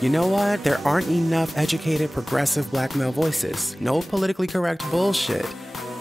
You know what? There aren't enough educated, progressive black male voices. No politically correct bullshit.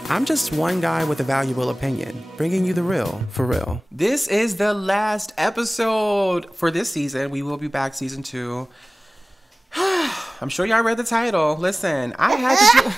I'm just one guy with a valuable opinion, bringing you the real for real. This is the last episode for this season. We will be back season two. I'm sure y'all read the title. Listen, I had to. Do-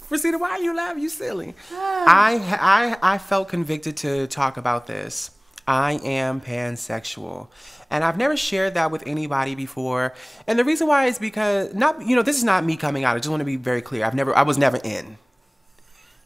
Christina, why are you laughing? You silly. I, I, I felt convicted to talk about this. I am pansexual. And I've never shared that with anybody before. And the reason why is because not you know, this is not me coming out. I just want to be very clear. I've never I was never in.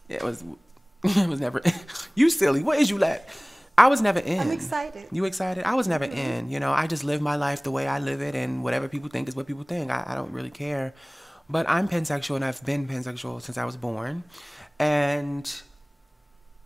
It was it was never you silly. What is you like? I was never in. I'm excited. You excited? I was never in. You know, I just live my life the way I live it, and whatever people think is what people think. I, I don't really care. But I'm pansexual, and I've been pansexual since I was born. And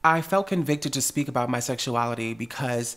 I felt convicted to speak about my sexuality because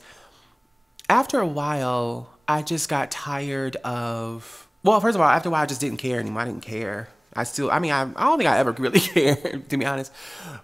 after a while, I just got tired of. Well, first of all, after a while, I just didn't care anymore. I didn't care. I still, I mean, I, I don't think I ever really cared, to be honest.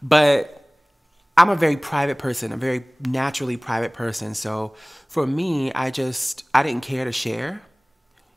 But I'm a very private person, a very naturally private person. So for me, I just I didn't care to share,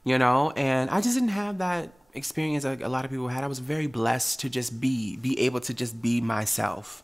you know, and I just didn't have that experience like a lot of people had. I was very blessed to just be be able to just be myself.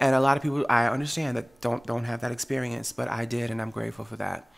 And a lot of people I understand that don't don't have that experience, but I did and I'm grateful for that.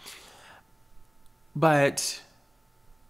But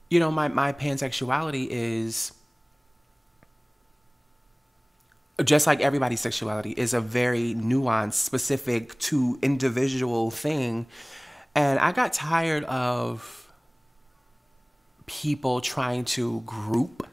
you know, my my pansexuality is just like everybody's sexuality is a very nuanced, specific to individual thing. And I got tired of people trying to group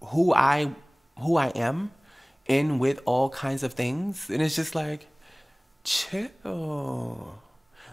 who I who I am in with all kinds of things. And it's just like, chill.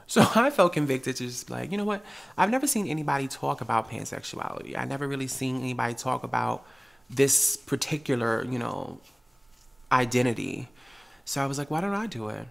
So I felt convicted to just like, you know what? I've never seen anybody talk about pansexuality. I never really seen anybody talk about this particular, you know, identity. So I was like, why don't I do it?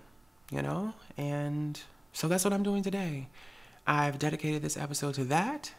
You know? And so that's what I'm doing today. I've dedicated this episode to that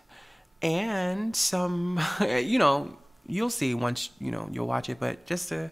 and some, you know, you'll see once, you know, you'll watch it, but just to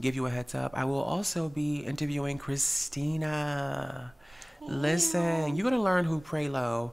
give you a heads up, I will also be interviewing Christina. Listen, you're going to learn who Prileau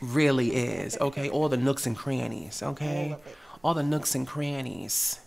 really is, okay? All the nooks and crannies, okay? all the nooks and crannies.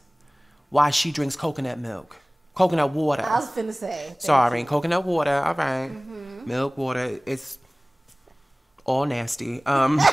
Why she drinks coconut milk, coconut water. I was finna say. Sorry, coconut water. All right. mm-hmm. milk water. It's all nasty. Um.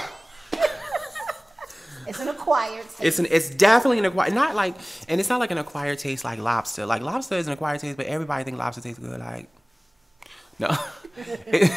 It's an acquired taste. It's an it's definitely an acquired not like and it's not like an acquired taste like lobster. Like lobster is an acquired taste, but everybody think lobster tastes good. Like no. it,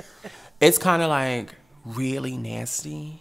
it's kinda like really nastily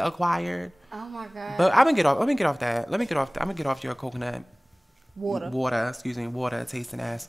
acquired. Oh my god! But I'm gonna get off. Let me get off that. Let me get off. I'm gonna get off your coconut water. Water. Excuse me. Water tasting ass.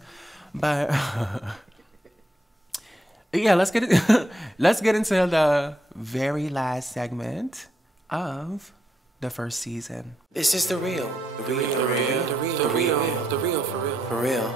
But yeah, let's get it. let's get into the very last segment of the first season. This is the real, the real, the real, the real, the real, the real, for real, for real.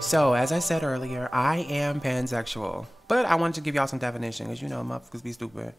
So, as I said earlier, I am pansexual, but I wanted to give y'all some definition because you know motherfuckers be stupid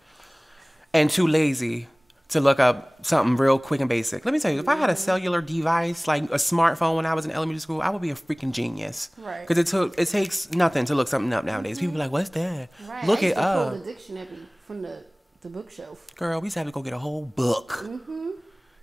and too lazy to look up something real quick and basic. Let me tell you, if I had a cellular device like a smartphone when I was in elementary school, I would be a freaking genius. Right. Because it took it takes nothing to look something up nowadays. People be like, "What's that?" Right. Look I it up. Pull the dictionary from the the bookshelf. Girl, we used to have to go get a whole book. Mm-hmm.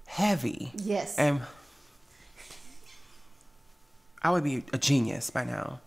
Heavy. Yes. And I would be a genius by now.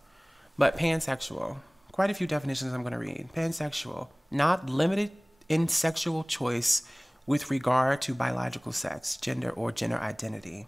But pansexual. Quite a few definitions I'm going to read. Pansexual, not limited in sexual choice with regard to biological sex, gender, or gender identity.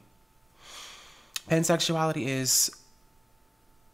Pansexuality is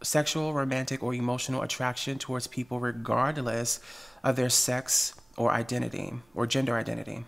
sexual, romantic, or emotional attraction towards people regardless of their sex or identity or gender identity.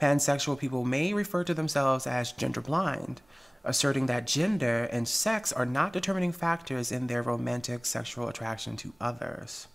Pansexual people may refer to themselves as gender blind, asserting that gender and sex are not determining factors in their romantic sexual attraction to others.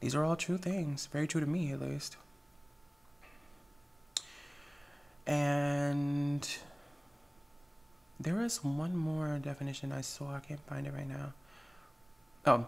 These are all true things, very true to me at least. And there is one more definition I saw. I can't find it right now. Oh.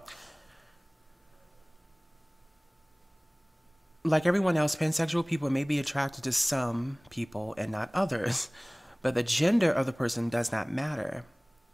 Like everyone else, pansexual people may be attracted to some people and not others, but the gender of the person does not matter.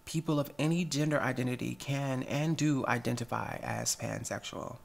People of any gender identity can and do identify as pansexual.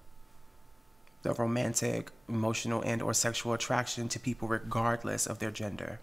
the romantic, emotional, and or sexual attraction to people regardless of their gender.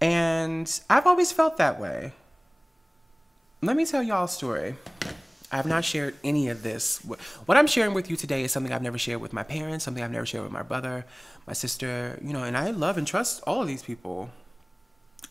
And I've always felt that way. Let me tell y'all a story. I have not shared any of this. What I'm sharing with you today is something I've never shared with my parents, something I've never shared with my brother, my sister, you know, and I love and trust all of these people.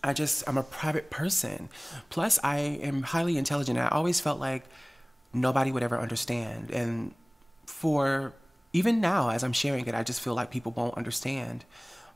I just, I'm a private person. Plus, I am highly intelligent. I always felt like nobody would ever understand. And for even now, as I'm sharing it, I just feel like people won't understand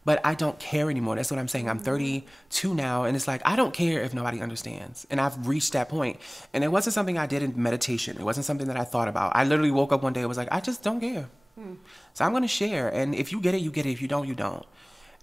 but I don't care anymore. That's what I'm saying. I'm 32 now, and it's like I don't care if nobody understands. And I've reached that point. And it wasn't something I did in meditation. It wasn't something that I thought about. I literally woke up one day and was like, I just don't care. Hmm. So I'm gonna share. And if you get it, you get it. If you don't, you don't.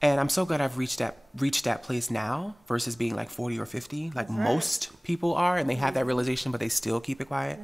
And I'm so glad I've reached that reached that place now versus being like 40 or 50, like right. most people are, and they have that realization, but they still keep it quiet.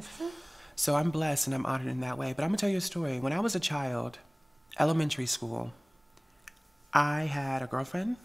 So I'm blessed and I'm honored in that way. But I'm gonna tell you a story. When I was a child, elementary school, I had a girlfriend.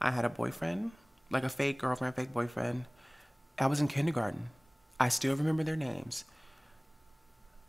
I had a boyfriend, like a fake girlfriend, fake boyfriend. I was in kindergarten. I still remember their names.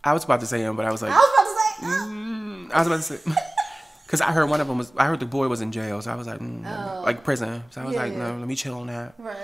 I was about to say them, but I was like, I was about to say, mm, I was about to say, because I heard one of them was, I heard the boy was in jail, so I was like, mm, oh. like prison. So I was yeah, like, no, let me chill on that. Right.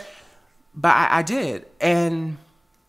But I, I did, and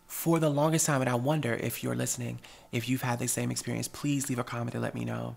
for the longest time, and I wonder if you're listening, if you've had the same experience, please leave a comment and let me know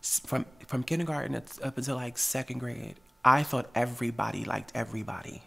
from from kindergarten up until like second grade, I thought everybody liked everybody.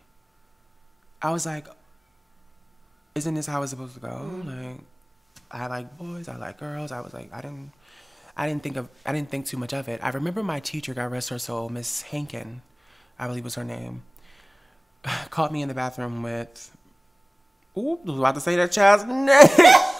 I was like, isn't this how it's supposed to go? Mm-hmm. Like, I like boys, I like girls. I was like, I didn't, I didn't think of, I didn't think too much of it. I remember my teacher, God rest her soul, Miss Hankin, I believe was her name, caught me in the bathroom with, ooh, I was about to say that child's name.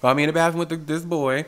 Caught me in the bathroom with the, this boy.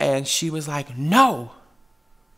And she was like, No,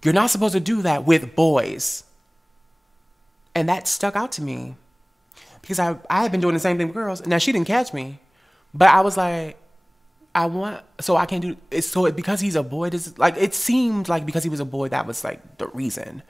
you're not supposed to do that with boys. And that stuck out to me because I, I had been doing the same thing with girls. Now, she didn't catch me, but I was like, I want, so I can't do it. So it, because he's a boy, this, like, it seemed like because he was a boy, that was like the reason.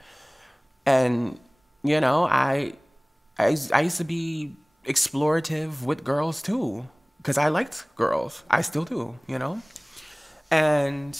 And, you know, I, I, I used to be explorative with girls too because I liked girls. I still do, you know? And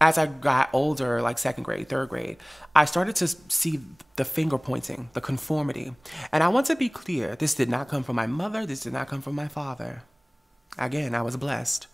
as I got older, like second grade, third grade, I started to see the finger pointing, the conformity. And I want to be clear this did not come from my mother, this did not come from my father. Again, I was blessed.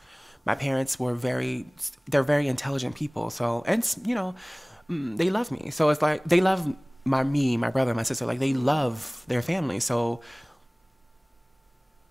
My parents were very, they're very intelligent people. So, and, you know, mm, they love me. So it's like, they love my me, my brother, my sister. Like, they love their family. So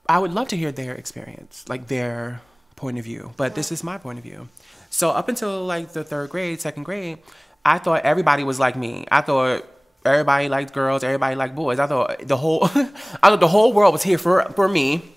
I would love to hear their experience, like their point of view. But this is my point of view. So up until like the third grade, second grade, I thought everybody was like me. I thought everybody liked girls, everybody liked boys. I thought the whole I thought the whole world was here for for me.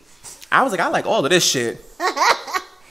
I was like, I like all of this shit.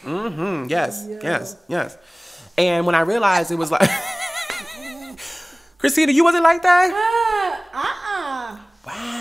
mm-hmm. Yes, yeah. yes, yes. And when I realized it was like Christina, you wasn't like that? Uh, uh-uh. I remember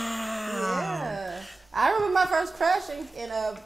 my first crush in, in uh,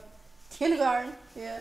kindergarten. Yeah.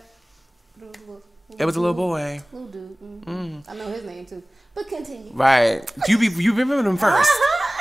It was a little boy. Little dude. Mm-hmm. Mm. I know his name too. But continue. Right. You be you remember him 1st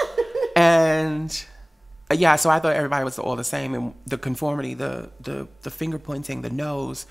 and uh, yeah, so I thought everybody was all the same, and the conformity, the the the finger pointing, the nose.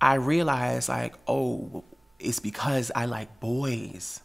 I realized like, oh, it's because I like boys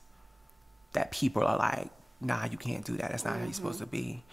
that people are like, nah, you can't do that. That's not mm-hmm. how you're supposed to be.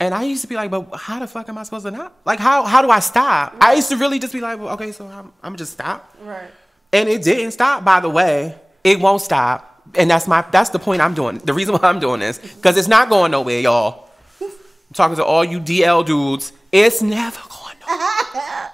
And I used to be like, but how the fuck am I supposed to not? Like, how how do I stop? Right. I used to really just be like, well, okay, so I'm, I'm just stop. Right. And it didn't stop, by the way. It won't stop. And that's my that's the point I'm doing. The reason why I'm doing this because it's not going nowhere, y'all. I'm talking to all you DL dudes. It's never going nowhere.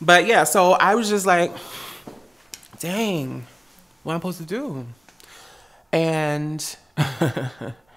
but yeah, so I was just like, dang, what am I supposed to do? And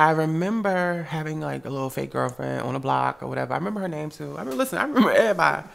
I remember having like a little fake girlfriend on a block or whatever. I remember her name too. I remember, listen, I remember everybody.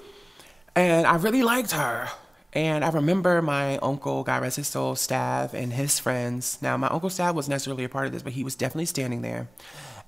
and I really liked her. And I remember my uncle, God rest his soul, Stav, and his friends. Now, my uncle Stav was necessarily a part of this, but he was definitely standing there.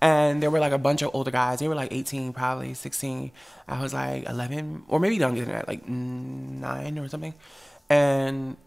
And there were like a bunch of older guys. They were like 18, probably 16. I was like 11, or maybe younger than that, like nine or something. And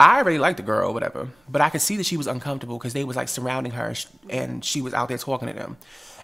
I already liked the girl, whatever, but I could see that she was uncomfortable because they was like surrounding her and she was out there talking to them.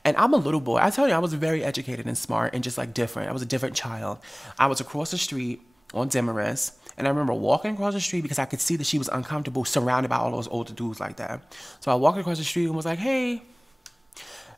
And I'm a little boy. I tell you, I was very educated and smart and just like different. I was a different child. I was across the street on Demarest. And I remember walking across the street because I could see that she was uncomfortable surrounded by all those older dudes like that. So I walked across the street and was like, hey,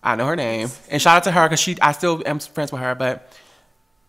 I know her name. And shout out to her because she I still am friends with her, but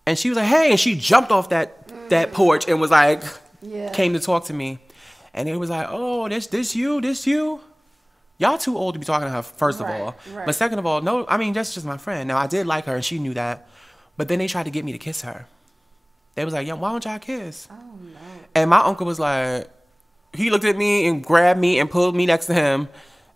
and she was like, hey, and she jumped off that that porch and was like Yeah. came to talk to me. And it was like, oh, this this you, this you. Y'all too old to be talking to her, first of Right, all. right. But second of all, no, I mean that's just my friend. Now I did like her and she knew that. But then they tried to get me to kiss her. They was like, yeah, why don't y'all kiss? Oh no. And my uncle was like, he looked at me and grabbed me and pulled me next to him.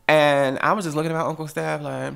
And I was just looking at my Uncle Stab like,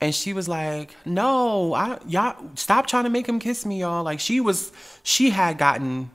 and she was like, no, I, y'all, stop trying to make him kiss me, y'all. Like, she was, she had gotten,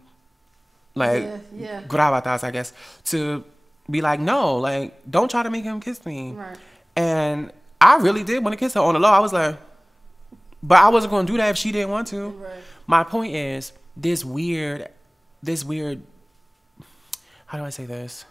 like, Yeah, yeah. gravatas, I guess, to be like, no, like, don't try to make him kiss me. Right. And I really did want to kiss her on the low. I was like, but I wasn't going to do that if she didn't want to. Right. My point is this weird, this weird. How do I say this?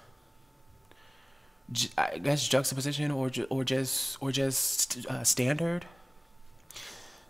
I guess juxtaposition or ju- or just or just uh, standard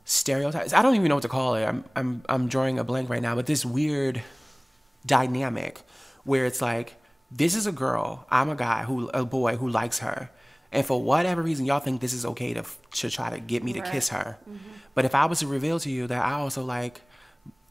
stereotypes. I don't even know what to call it. I'm I'm I'm drawing a blank right now. But this weird dynamic where it's like this is a girl, I'm a guy who a boy who likes her. And for whatever reason, y'all think this is okay to to try to get me to Right. kiss her. But if I was to reveal to you that I also like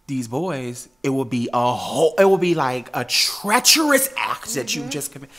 these boys, it would be a whole, it would be like a treacherous act that Mm-hmm. you just commit.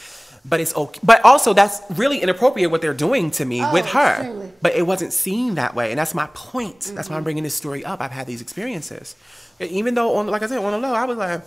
But it's okay. But also, that's really inappropriate what they're doing to me Oh, with her. But it wasn't seen that way, and that's my point. That's Mm-hmm. why I'm bringing this story up. I've had these experiences, even though on, like I said, on the low, I was like,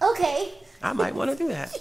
Okay. I might want to do that.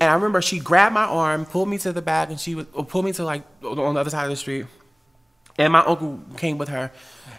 and I remember she grabbed my arm, pulled me to the back, and she was or pulled me to like on the other side of the street. And my uncle came with her,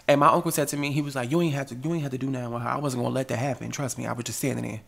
and my uncle said to me, he was like, "You ain't have to, you ain't have to do nothing with her. I wasn't gonna let that happen. Trust me. I was just standing there."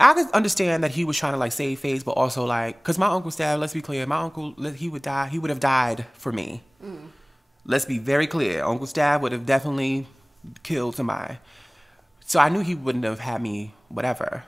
I could understand that he was trying to like save face, but also like, cause my uncle said, let's be clear, my uncle, he would die, he would have died for me. Mm. Let's be very clear, Uncle Stab would have definitely killed somebody. So I knew he wouldn't have had me, whatever.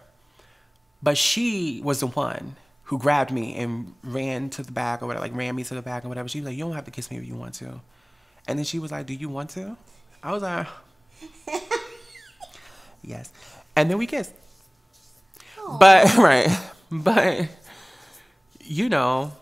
But she was the one who grabbed me and ran to the back or whatever, like ran me to the back or whatever. She was like, "You don't have to kiss me if you want to." And then she was like, "Do you want to?" I was like, "Yes." And then we kissed. But right, but you know,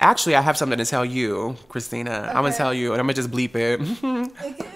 actually, I have something to tell you, Christina. I'm gonna tell you, and I'm gonna just bleep it. Okay.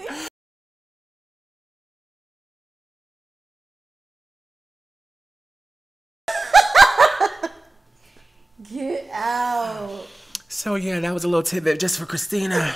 Get out. So yeah, that was a little tidbit just for Christina.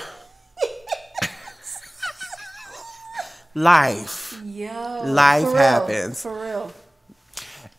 Life. Yo. Life for real, happens. For real.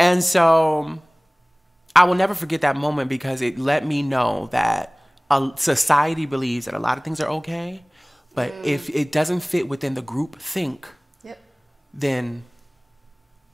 And so I will never forget that moment because it let me know that a society believes that a lot of things are okay, but mm. if it doesn't fit within the group think, Yep. then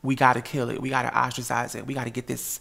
we got to kill it. We got to ostracize it. We got to get this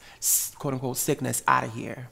quote unquote sickness out of here.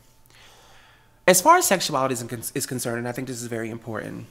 As far as sexuality is, is concerned, and I think this is very important,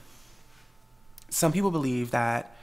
some people believe that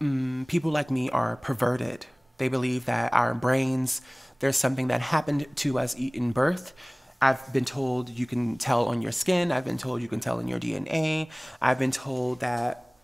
mm, people like me are perverted. They believe that our brains, there's something that happened to us in birth. I've been told you can tell on your skin. I've been told you can tell in your DNA. I've been told that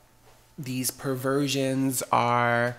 these perversions are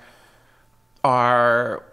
are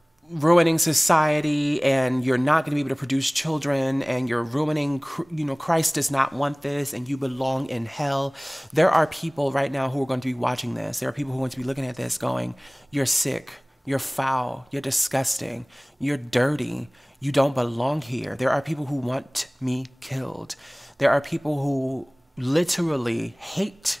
ruining society and you're not going to be able to produce children and you're ruining you know Christ does not want this and you belong in hell. There are people right now who are going to be watching this. There are people who are going to be looking at this going you're sick. You're foul. You're disgusting. You're dirty. You don't belong here. There are people who want me killed. There are people who literally hate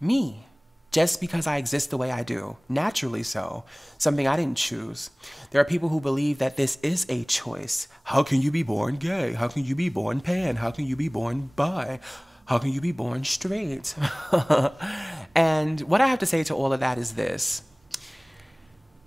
me just because I exist the way I do, naturally so, something I didn't choose. There are people who believe that this is a choice. How can you be born gay? How can you be born pan? How can you be born bi? How can you be born straight? and what I have to say to all of that is this.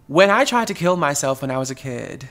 When I tried to kill myself when I was a kid,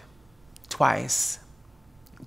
twice,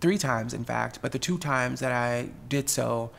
three times in fact, but the two times that I did so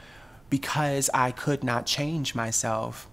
because I could not change myself,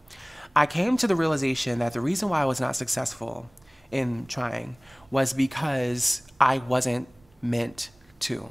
I came to the realization that the reason why I was not successful in trying was because I wasn't meant to.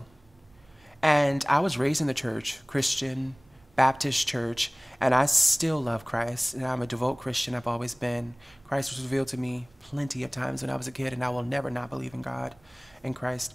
And I was raised in the church, Christian, Baptist church, and I still love Christ, and I'm a devout Christian. I've always been. Christ was revealed to me plenty of times when I was a kid, and I will never not believe in God and Christ.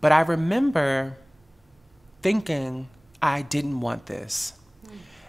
But I remember thinking I didn't want this.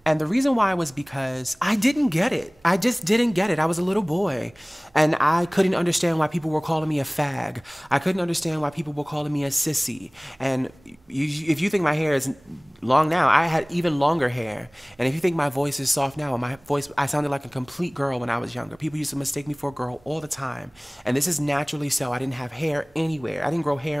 And the reason why was because I didn't get it. I just didn't get it. I was a little boy and I couldn't understand why people were calling me a fag. I couldn't understand why people were calling me a sissy. And you, if you think my hair is long now, I had even longer hair. And if you think my voice is soft now, my voice, I sounded like a complete girl when I was younger. People used to mistake me for a girl all the time. And this is naturally so. I didn't have hair anywhere. I didn't grow hair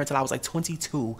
until I was like 22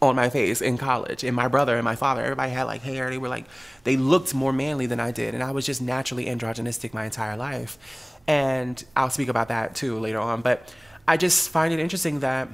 on my face in college. And my brother and my father, everybody had like hair. They were like, they looked more manly than I did. And I was just naturally androgynistic my entire life. And I'll speak about that too later on. But I just find it interesting that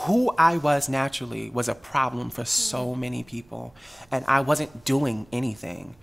who I was naturally was a problem for so hmm. many people. And I wasn't doing anything.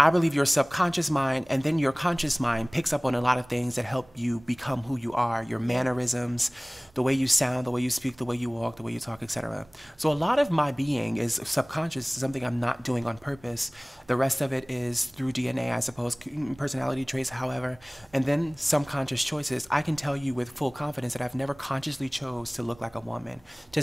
I believe your subconscious mind and then your conscious mind picks up on a lot of things that help you become who you are, your mannerisms, the way you sound, the way you speak, the way you walk, the way you talk, etc. So a lot of my being is subconscious, something I'm not doing on purpose. The rest of it is through DNA, I suppose, mm, personality traits, however, and then some conscious choices. I can tell you with full confidence that I've never consciously chose to look like a woman, to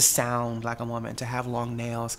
sound like a woman, to have long nails,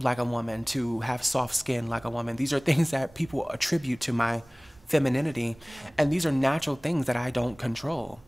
like a woman, to have soft skin like a woman. These are things that people attribute to my femininity, and these are natural things that I don't control.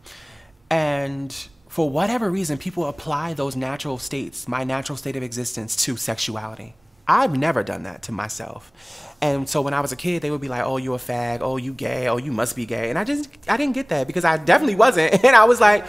And for whatever reason, people apply those natural states, my natural state of existence, to sexuality. I've never done that to myself. And so when I was a kid, they would be like, oh, you're a fag. Oh, you gay. Oh, you must be gay. And I just, I didn't get that because I definitely wasn't. And I was like,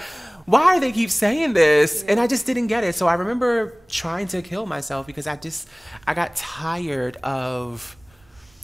why do they keep saying this? And I just didn't get it. So I remember trying to kill myself because I just, I got tired of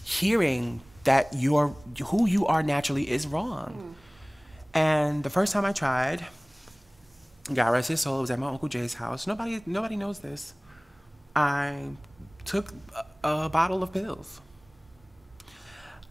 hearing that you're, who you are naturally is wrong. Mm. And the first time I tried, God rest his soul, it was at my Uncle Jay's house. Nobody, nobody knows this. I took a, a bottle of pills.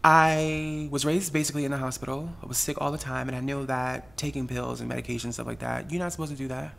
I was raised basically in the hospital. I was sick all the time, and I knew that taking pills and medication, stuff like that, you're not supposed to do that.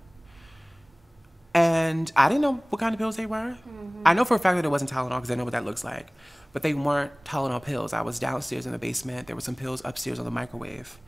And I didn't know what kind of pills they were. Mm-hmm. I know for a fact that it wasn't Tylenol because I know what that looks like. But they weren't Tylenol pills. I was downstairs in the basement. There were some pills upstairs on the microwave.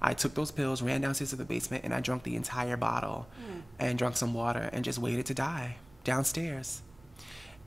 I took those pills, ran downstairs to the basement, and I drank the entire bottle mm. and drank some water and just waited to die downstairs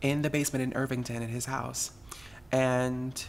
in the basement in Irvington at his house. And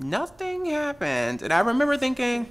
nothing happened. And I remember thinking,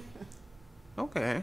okay.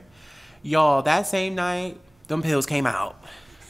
Y'all, that same night, them pills came out.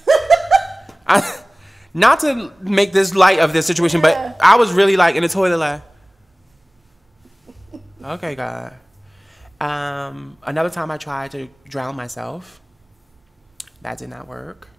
I, not to make this light of this situation, yeah. but I was really like in the toilet like, okay, God. Um, another time I tried to drown myself. That did not work.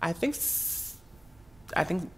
I think, I think,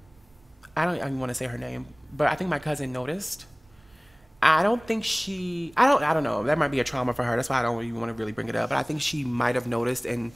I don't even want to say her name, but I think my cousin noticed I don't think she. I don't. I don't know. That might be a trauma for her. That's why I don't even want to really bring it up. But I think she might have noticed and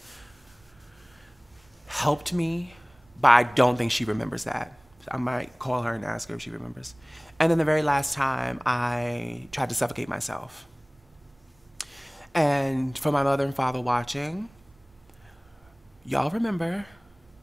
helped me, but I don't think she remembers that. I might call her and ask her if she remembers. And then the very last time, I tried to suffocate myself. And for my mother and father watching, y'all remember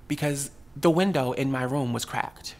because the window in my room was cracked.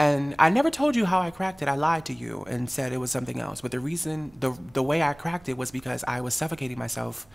And I never told you how I cracked it. I lied to you and said it was something else. But the reason, the, the way I cracked it was because I was suffocating myself.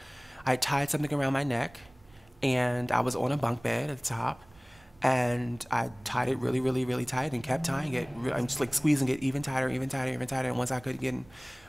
I tied something around my neck and I was on a bunk bed at the top and I tied it really, really, really tight and kept tying it. I'm just like squeezing it even tighter, even tighter, even tighter. And once I could get,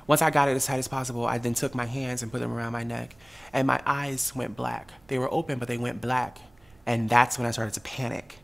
once I got it as tight as possible, I then took my hands and put them around my neck, and my eyes went black. They were open, but they went black, and that's when I started to panic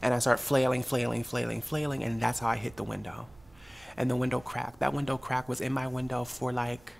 and I start flailing, flailing, flailing, flailing, and that's how I hit the window. And the window cracked. That window crack was in my window for like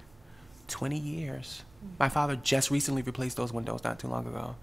20 years. My father just recently replaced those windows not too long ago.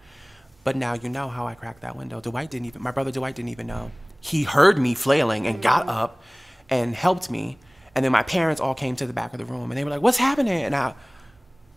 But now you know how I cracked that window. Dwight didn't even, my brother Dwight didn't even know. He heard me flailing and got up and helped me. And then my parents all came to the back of the room and they were like, what's happening? And I,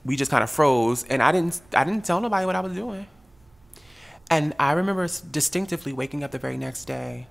we just kind of froze and I didn't, I didn't tell nobody what I was doing. And I remember distinctively waking up the very next day,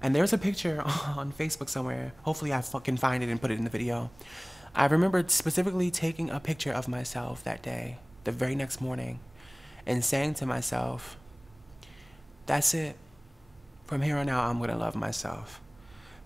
and there's a picture on Facebook somewhere. Hopefully, I can find it and put it in the video. I remember specifically taking a picture of myself that day, the very next morning, and saying to myself, That's it. From here on out, I'm going to love myself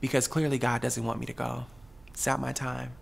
because clearly God doesn't want me to go. It's not my time.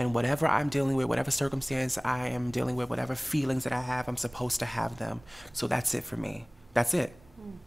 And whatever I'm dealing with, whatever circumstance I am dealing with, whatever feelings that I have, I'm supposed to have them. So that's it for me. That's it. Mm.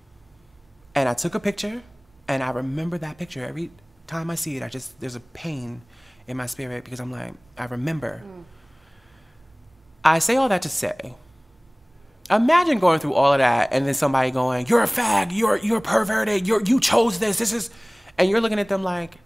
And I took a picture and I remember that picture. Every time I see it, I just, there's a pain in my spirit because I'm like, I remember. Mm. I say all that to say, imagine going through all of that and then somebody going, "You're a fag. You're you're perverted. You you chose this. This is," and you're looking at them like,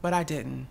"But I didn't."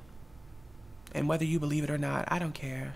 And whether you believe it or not, I don't care.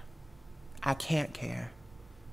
I can't care.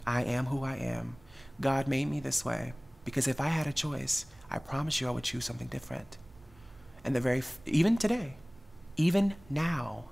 I am who I am. God made me this way because if I had a choice, I promise you I would choose something different. And the very even today, even now,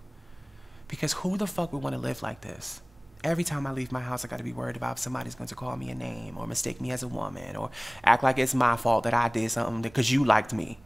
because who the fuck would want to live like this? Every time I leave my house, I got to be worried about if somebody's going to call me a name or mistake me as a woman or act like it's my fault that I did something because you liked me.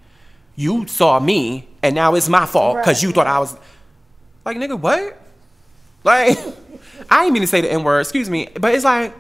You saw me, and now it's my fault because right. you thought I was. Like, nigga, what? Like, I didn't mean to say the N word, excuse me, but it's like.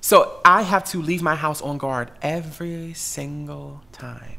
So I have to leave my house on guard every single time.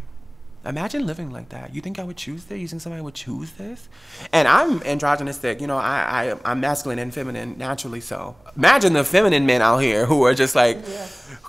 Imagine living like that. You think I would choose this? You think somebody would choose this? And I'm androgynistic. You know, I, I I'm masculine and feminine naturally. So imagine the feminine men out here who are just like yeah.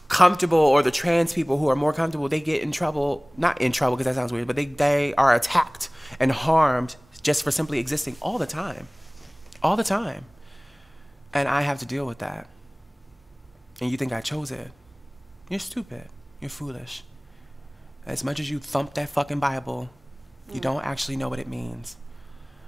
comfortable, or the trans people who are more comfortable. They get in trouble, not in trouble because that sounds weird, but they they are attacked and harmed just for simply existing all the time, all the time. And I have to deal with that. And you think I chose it? You're stupid. You're foolish. As much as you thump that fucking Bible, you mm. don't actually know what it means.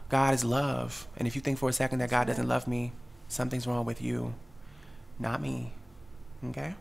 God is love. And if you think for a second that God doesn't love me, something's wrong with you, not me. Okay?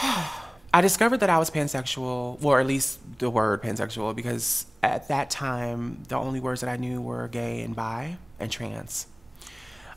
I discovered that I was pansexual, or at least the word pansexual, because at that time, the only words that I knew were gay and bi and trans.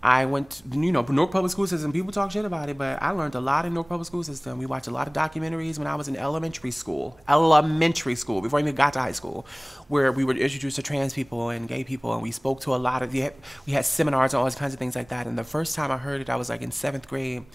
I went, you know, Newark Public School System. People talk shit about it, but I learned a lot in Newark Public School System. We watched a lot of documentaries when I was in elementary school, elementary school, before I even got to high school, where we were introduced to trans people and gay people, and we spoke to a lot of, we had seminars and all these kinds of things like that. And the first time I heard it, I was like in seventh grade,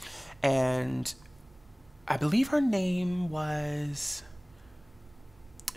and I believe her name was,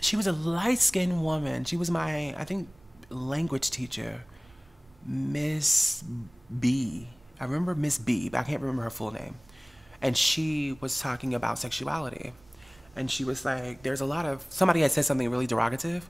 she was a light skinned woman. She was my, I think, language teacher, Miss B. I remember Miss B, but I can't remember her full name. And she was talking about sexuality. And she was like, there's a lot of, somebody had said something really derogative.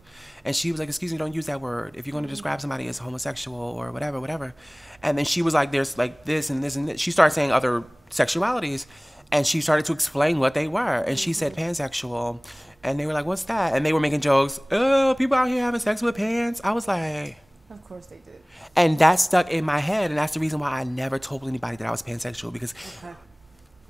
And she was like, excuse me, don't use that word. If you're going to mm-hmm. describe somebody as homosexual or whatever, whatever. And then she was like, there's like this and this and this. She started saying other sexualities. And she started to explain what they were. And she said pansexual. And they were like, what's that? And they were making jokes. Oh, people out here having sex with pants. I was like, of course they did. And that stuck in my head, and that's the reason why I never told anybody that I was pansexual because okay.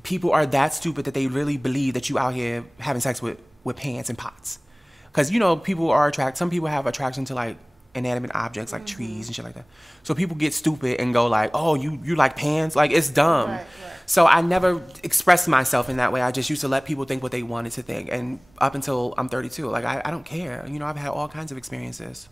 people are that stupid that they really believe that you out here having sex with with pants and pots. Because you know people are attracted. Some people have attraction to like inanimate objects like mm-hmm. trees and shit like that. So people get stupid and go like, "Oh, you you like pans?" Like it's dumb. Right, right. So I never expressed myself in that way. I just used to let people think what they wanted to think. And up until I'm 32, like I, I don't care. You know, I've had all kinds of experiences.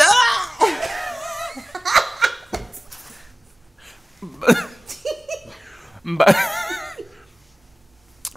but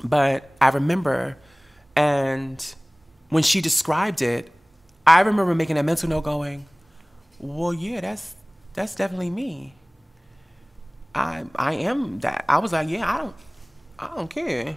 but I remember, and when she described it, I remember making a mental note, going, "Well, yeah, that's that's definitely me. I I am that." I was like, "Yeah, I don't I don't care.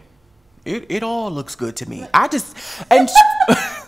It it all looks good to me. I just and."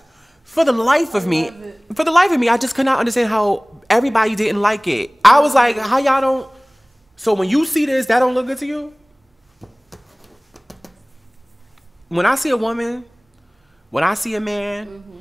for the life of me, for the life of me, I just could not understand how everybody didn't like it. I was like, how y'all don't? So when you see this, that don't look good to you. When I see a woman, when I see a man, mm-hmm.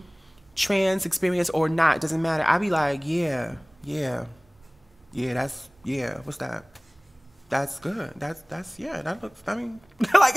Trans experience or not, doesn't matter. I be like, yeah, yeah, yeah. That's yeah. What's that? that's good. That's that's yeah. That looks. I mean, like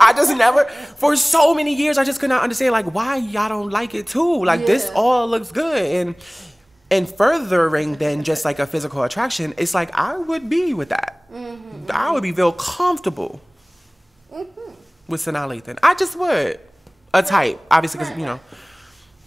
I just never for so many years I just could not understand like why y'all don't like it too. Like yeah. this all looks good and and furthering than just like a physical attraction. It's like I would be with that. Mm-hmm. I would be feel comfortable mm-hmm. with Sanaa Lathan. I just would a type obviously because you know,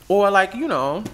or like you know,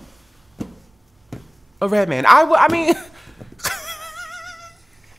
a red man. I would. I mean.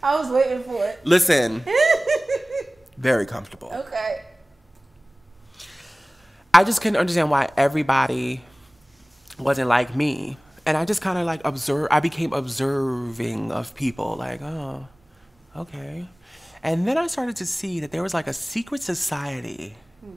I was waiting for it. Listen. very comfortable. Okay. I just couldn't understand why everybody wasn't like me. And I just kind of like observe, I became observing of people, like, oh, okay. And then I started to see that there was like a secret society hmm.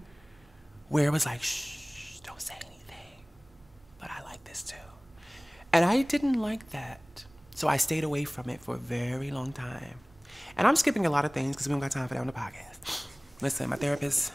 where it was like, shh, don't say anything. But I like this too. And I didn't like that. So I stayed away from it for a very long time. And I'm skipping a lot of things because we don't got time for that on the podcast. Listen, my therapist,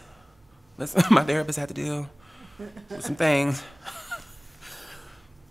listen, my therapist had to deal with some things.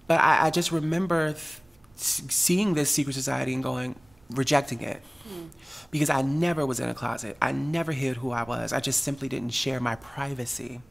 But I, I just remember th- seeing this secret society and going, rejecting it. Hmm. Because I never was in a closet. I never hid who I was. I just simply didn't share my privacy.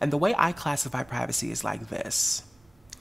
And the way I classify privacy is like this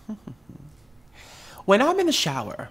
when I'm in the shower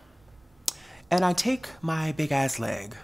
and I take my big ass leg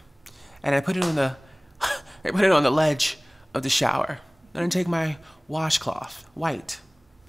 and I put it on the I put it on the ledge of the shower. Then I take my washcloth, white,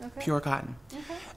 Okay. pure cotton,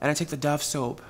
and I take the Dove soap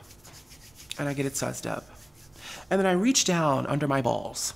and I get it sudsed up. And then I reach down under my balls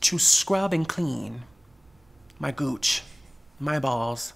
to scrub and clean my gooch, my balls,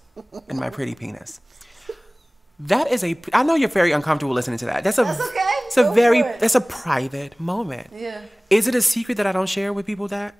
and my pretty penis. That is a. I know you're very uncomfortable listening to that. That's a. That's okay. It's a very. it. That's a private moment. Yeah. Is it a secret that I don't share with people that?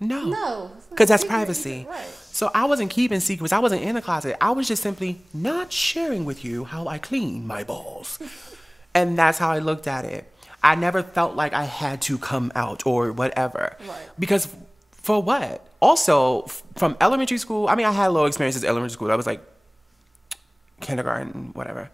No. No. Because that's privacy. Right. So I wasn't keeping secrets. I wasn't in the closet. I was just simply not sharing with you how I clean my balls. and that's how I looked at it. I never felt like I had to come out or whatever. Right. Because for what? Also, from elementary school, I mean, I had little experiences in elementary school. I was like kindergarten, whatever.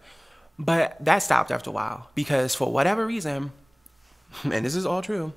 But that stopped after a while because for whatever reason, and this is all true,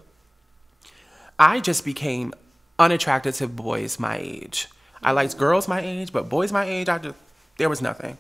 I just became unattracted to boys my age. I liked girls my age, but boys my age, I just there was nothing.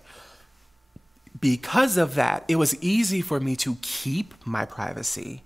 Because of that, it was easy for me to keep my privacy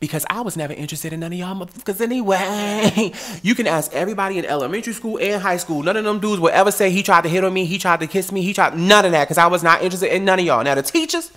because I was never interested in none of y'all motherfuckers anyway. You can ask everybody in elementary school and high school. None of them dudes will ever say he tried to hit on me, he tried to kiss me, he tried none of that because I was not interested in none of y'all. Now the teachers,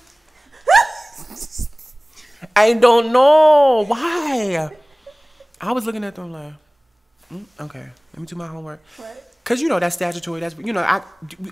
I don't know why. I was looking at them like, mm, okay, let me do my homework. Right. Cause you know that's statutory. That's you know I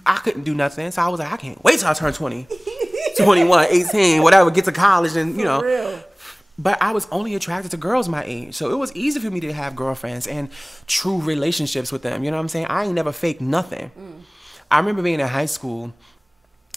I couldn't do nothing, so I was like I can't wait till I turn 20, 21, 18, whatever, get to college and you know. real. But I was only attracted to girls my age, so it was easy for me to have girlfriends and true relationships with them. You know what I'm saying? I ain't never faked nothing. Mm. I remember being in high school,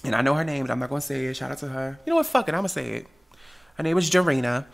and I know her name, but I'm not gonna say it. Shout out to her. You know what? Fuck it, I'm gonna say it. Her name was Jarena.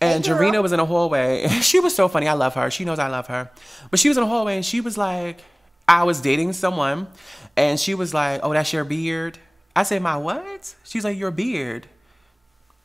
And Hey. Jarena was in a hallway. She was so funny. I love her. She knows I love her. But she was in a hallway and she was like, I was dating someone and she was like, Oh, that's your beard? I said, My what? She's like, Your beard.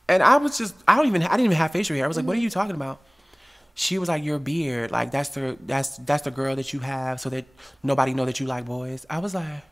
And I was just I don't even I didn't even have facial hair. I was like, What are mm-hmm. you talking about? She was like, Your beard, like that's the that's that's the girl that you have so that nobody know that you like boys. I was like,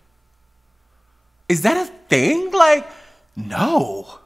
Is that a thing? Like, no.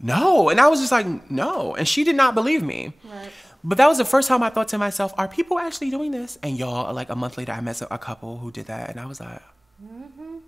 No. And I was just like, no. And she did not believe me. Right. But that was the first time I thought to myself, are people actually doing this? And y'all, like a month later, I met a couple who did that. And I was like, mm-hmm.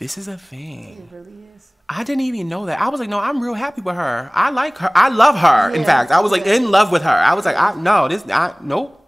This is a thing. It really is. I didn't even know that. I was like, no, I'm real happy with her. I like her. I love her. In fact, I was like in love with her. I was like, I no, this, I nope,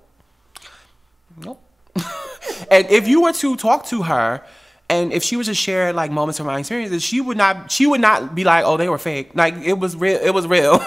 nope. and if you were to talk to her, and if she was to share like moments from my experiences, she would not. She would not be like, oh, they were fake. Like it was real. It was real.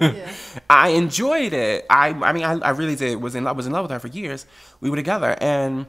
Yeah. I enjoyed it. I I mean I, I really did was in love was in love with her for years. We were together and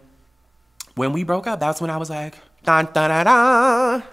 when we broke up, that's when I was like, dun, dun, dun, dun.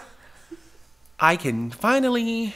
I can finally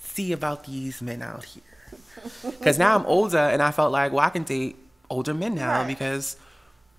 see about these men out here. Cause now I'm older and I felt like, well, I can date older men now Right. because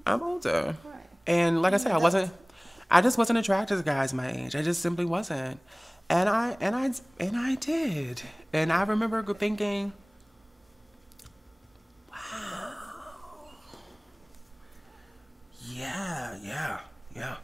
I'm older. Right. And like I said, I wasn't I just wasn't attracted to guys my age. I just simply wasn't. And I and I and I did. And I remember thinking, wow. Yeah, yeah, yeah.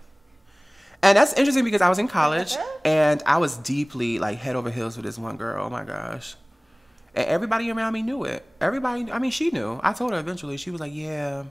And that's interesting because I was in college and I was deeply like head over heels with this one girl. Oh my gosh. And everybody around me knew it. Everybody, I mean, she knew. I told her eventually. She was like, yeah,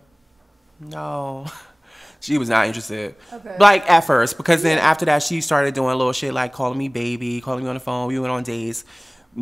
no. she was not interested. Okay. Like at first, because then after that, she started doing a little shit like calling me baby, calling me on the phone. We went on dates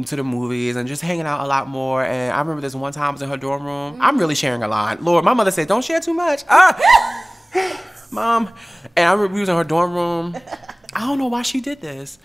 to the movies and just hanging out a lot more. And I remember this one time I was in her dorm room. I'm really sharing a lot. Lord, my mother said, don't share too much. Ah! mom. And I remember we was in her dorm room. I don't know why she did this.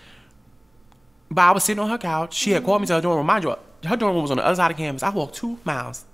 But I was sitting on her couch. She had called me to her dorm room. Mind you, her dorm room was on the other side of campus. I walked two miles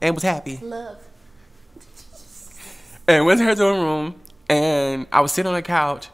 and was happy. Love. And went to her dorm room and I was sitting on the couch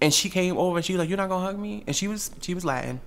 and she came over and she was like, You're not gonna hug me? And she was she was Latin.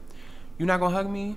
You're not gonna hug me?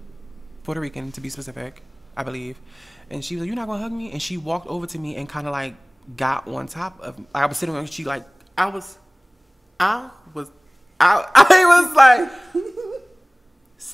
Puerto Rican to be specific, I believe. And she was like, You're not gonna hug me? And she walked over to me and kinda like got on top of me. I was sitting on she like I was I was I I was like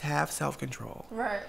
have self control. Right.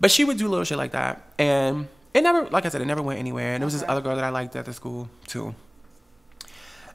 But she would do little shit like that. And it never, like I said, it never went anywhere. And there was this other girl that I liked at the school too.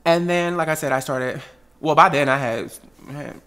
And then, like I said, I started, well, by then I had, had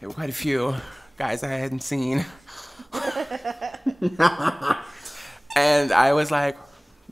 there were quite a few guys I hadn't seen. and I was like,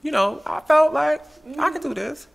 you know, I felt like I could do mm-hmm. this.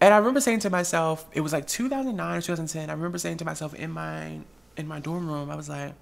And I remember saying to myself, it was like 2009 or 2010. I remember saying to myself in my in my dorm room, I was like,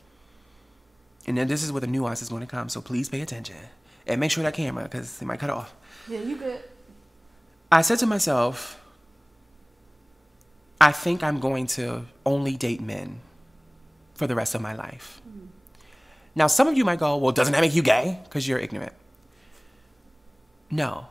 and then this is where the nuance is going to come. So please pay attention and make sure that camera, because it might cut off. Yeah, you good. I said to myself, I think I'm going to only date men for the rest of my life. Mm. Now, some of you might go, well, doesn't that make you gay? Because you're ignorant. No.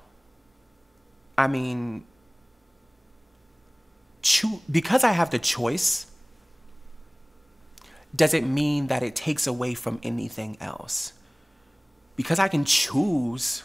I mean, choo- because I have the choice, doesn't mean that it takes away from anything else. Because I can choose,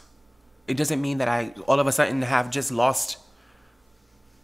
it doesn't mean that I all of a sudden have just lost.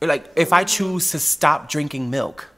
Like, if I choose to stop drinking milk,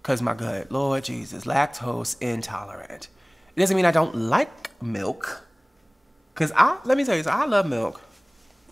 because my gut, Lord Jesus, lactose intolerant, it doesn't mean I don't like milk. Because I, let me tell you, so I love milk.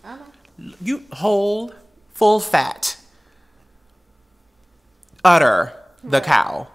I know. You whole, full fat, udder the cow.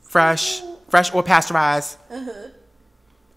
Fresh, fresh or pasteurized. Uh-huh.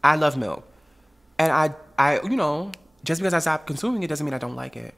I love milk. And I, I, you know, just because I stop consuming it doesn't mean I don't like it.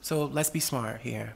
So let's be smart here.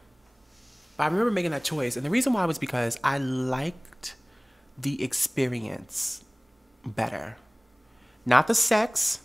But I remember making that choice. And the reason why was because I liked the experience better. Not the sex,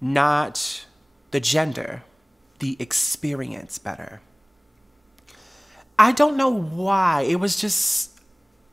not the gender, the experience better. I don't know why. It was just,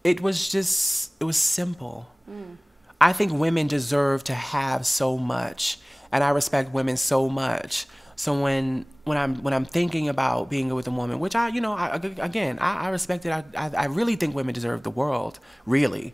it was just, it was simple. Mm. I think women deserve to have so much, and I respect women so much. So when when I'm when I'm thinking about being with a woman, which I you know I, again I, I respect it. I, I I really think women deserve the world. Really,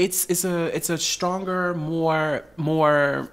it's it's a it's a stronger, more more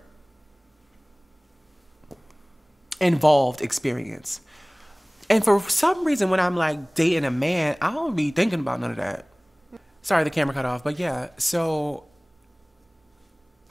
involved experience. And for some reason, when I'm like dating a man, I don't be thinking about none of that. Sorry, the camera cut off, but yeah. So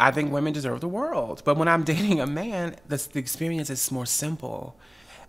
I think women deserve the world. But when I'm dating a man, the, the experience is more simple.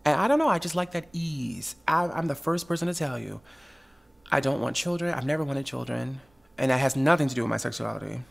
And I don't know, I just like that ease. I, I'm the first person to tell you, I don't want children. I've never wanted children. And that has nothing to do with my sexuality,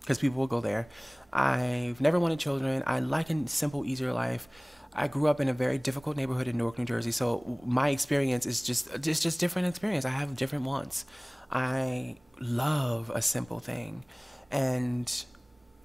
because people will go there. I've never wanted children. I like a simple, easier life. I grew up in a very difficult neighborhood in Newark, New Jersey. So my experience is just just just different experience. I have different wants. I love a simple thing, and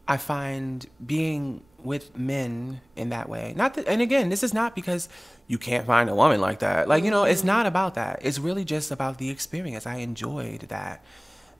I find being with men in that way. Not that, and again, this is not because you can't find a woman like that. Like you know, it's not about that. It's really just about the experience. I enjoyed that,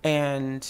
and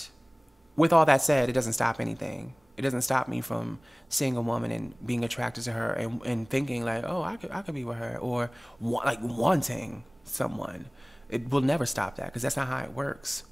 with all that said, it doesn't stop anything. It doesn't stop me from seeing a woman and being attracted to her and, and thinking like, oh, I could I could be with her or wa- like wanting someone. It will never stop that because that's not how it works.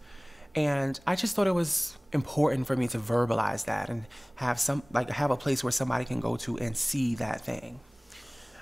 And I just thought it was important for me to verbalize that and have some like have a place where somebody can go to and see that thing.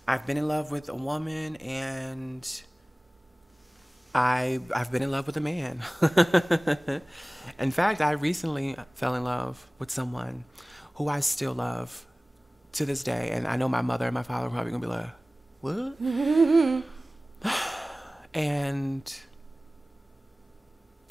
I've been in love with a woman and I I've been in love with a man. in fact, I recently fell in love with someone who I still love to this day, and I know my mother and my father are probably gonna be like, "What?" and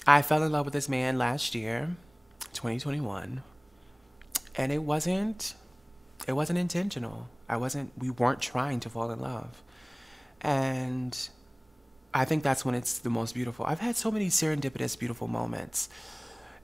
I fell in love with this man last year, 2021, and it wasn't it wasn't intentional. I wasn't we weren't trying to fall in love. And I think that's when it's the most beautiful. I've had so many serendipitous, beautiful moments.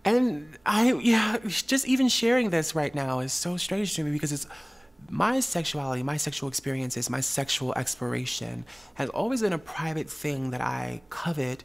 And I, yeah, just even sharing this right now is so strange to me because it's my sexuality, my sexual experiences, my sexual exploration has always been a private thing that I covet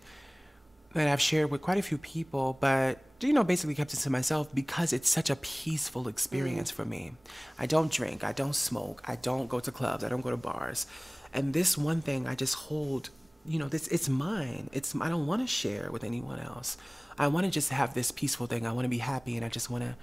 that I've shared with quite a few people, but you know, basically kept it to myself because it's such a peaceful experience for me. I don't drink, I don't smoke, I don't go to clubs, I don't go to bars. And this one thing I just hold, you know, this it's mine. It's I don't want to share with anyone else. I want to just have this peaceful thing. I want to be happy and I just want to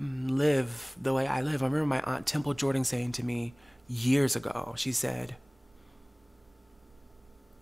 mm, live the way I live. I remember my aunt Temple Jordan saying to me years ago, she said,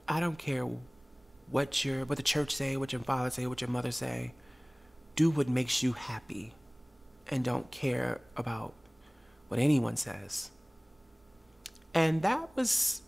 I don't care what your what the church say, what your father say, what your mother say do what makes you happy and don't care about what anyone says. And that was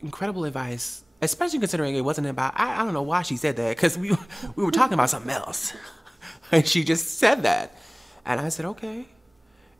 incredible advice, especially considering it wasn't about, I, I don't know why she said that, because we, we were talking about something else. and she just said that. And I said, okay.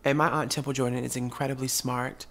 And my aunt Temple Jordan is incredibly smart,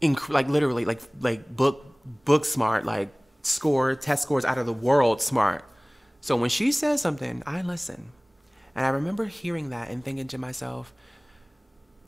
inc- like literally, like like book book smart, like score test scores out of the world smart. So when she says something, I listen. And I remember hearing that and thinking to myself,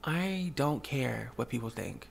I don't care what people think.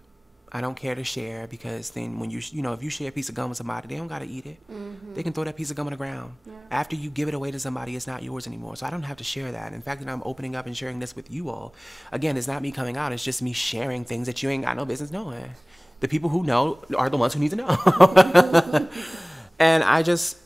I don't care to share because then when you you know if you share a piece of gum with somebody, they don't gotta eat it. Mm-hmm. They can throw that piece of gum on the ground. Yeah. After you give it away to somebody, it's not yours anymore. So I don't have to share that. In fact, that I'm opening up and sharing this with you all. Again, it's not me coming out. It's just me sharing things that you ain't got no business knowing. The people who know are the ones who need to know. and I just,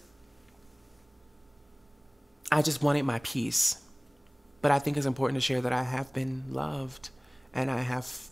I just wanted my peace but I think it's important to share that I have been loved and I have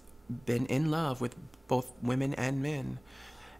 been in love with both women and men.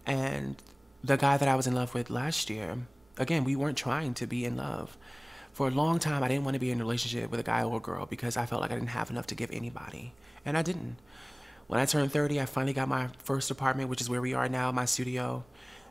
And the guy that I was in love with last year, again, we weren't trying to be in love. For a long time, I didn't want to be in a relationship with a guy or a girl because I felt like I didn't have enough to give anybody. And I didn't. When I turned 30, I finally got my first apartment, which is where we are now, my studio.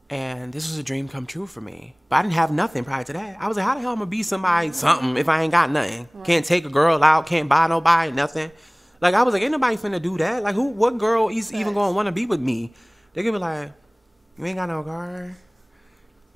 And this was a dream come true for me. But I didn't have nothing prior to that. I was like, how the hell am I gonna be somebody something if I ain't got nothing? Right. Can't take a girl out, can't buy nobody, nothing. Like I was like, ain't nobody finna do that. Like who what girl is even gonna wanna be with me? They gonna be like, You ain't got no car.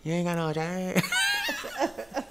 You ain't got no job.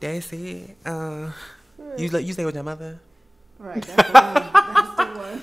That's it. Uh you you stay with your mother? Right, that's the one. That's the one.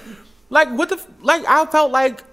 Like what the like I felt like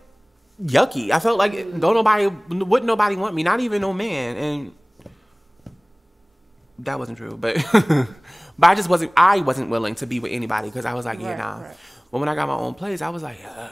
yucky. I felt like don't nobody wouldn't nobody want me, not even no man, and that wasn't true. But but I just wasn't I wasn't willing to be with anybody because I was like, yeah, right, nah. Right. But when I got my own place, I was like, yeah.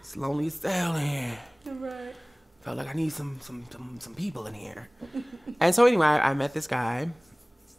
it's lonely as hell in here. Right. Felt like I need some some some some people in here. and so anyway, I, I met this guy,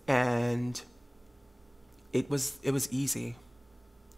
and it was it was easy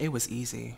it was easy.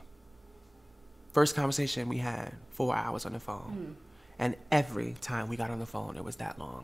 First conversation we had, four hours on the phone. Mm. And every time we got on the phone, it was that long.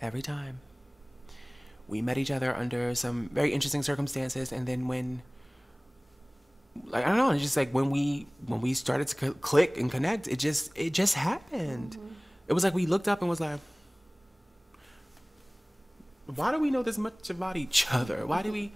Every time. We met each other under some very interesting circumstances, and then when, like I don't know, it's just like when we when we started to click and connect, it just it just happened. Mm-hmm. It was like we looked up and was like, why do we know this much about each other? Why do we?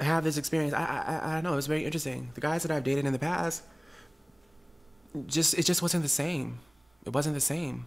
have this experience. I, I I don't know. It was very interesting. The guys that I've dated in the past, just it just wasn't the same. It wasn't the same.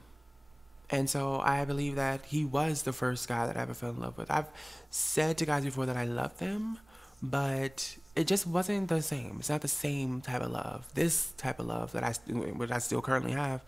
And so I believe that he was the first guy that I ever fell in love with. I've said to guys before that I love them, but it just wasn't the same. It's not the same type of love. This type of love that I, which I still currently have.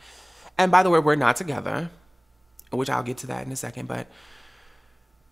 And by the way, we're not together, which I'll get to that in a second. But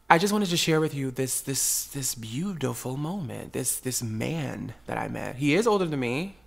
I just wanted to share with you this this this beautiful moment. This this man that I met. He is older than me,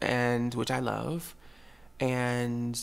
and which I love. And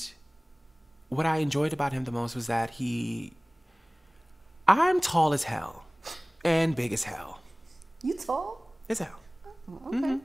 what I enjoyed about him the most was that he I'm tall as hell and big as hell. You tall? As hell. Oh, okay. Mm-hmm.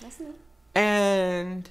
That's neat. And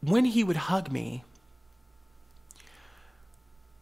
when he would hug me,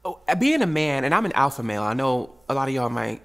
oh, being a man, and I'm an alpha male. I know a lot of y'all might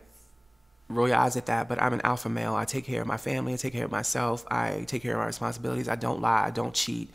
roll your eyes at that, but I'm an alpha male. I take care of my family. I take care of myself. I take care of my responsibilities. I don't lie. I don't cheat.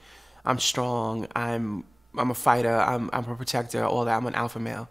I'm strong. I'm I'm a fighter. I'm I'm a protector. All that. I'm an alpha male.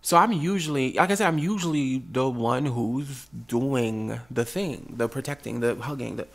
So I'm usually, like I said, I'm usually the one who's doing the thing, the protecting, the hugging, the.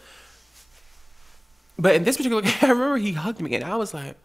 But in this particular case, I remember he hugged me, and I was like,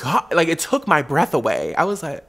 God, like it took my breath away. I was like,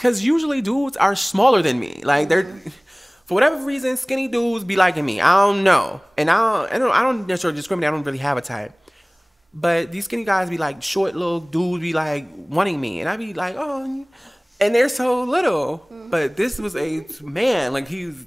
Cause usually dudes are smaller than me. Like they're for whatever reason, skinny dudes be liking me. I don't know. And I don't I don't I don't necessarily discriminate. I don't really have a type. But these skinny guys be like short little dudes be like wanting me. And I be like, oh and they're so little. Mm-hmm. But this was a man, like he's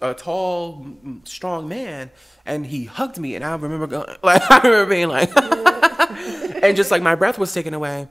a tall, strong man, and he hugged me, and I remember going, like I remember being like, and just like my breath was taken away.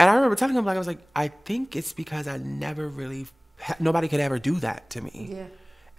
And I remember telling him like I was like, I think it's because I never really, ha- nobody could ever do that to me. Yeah.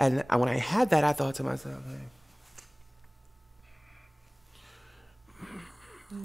And when I had that, I thought to myself, like,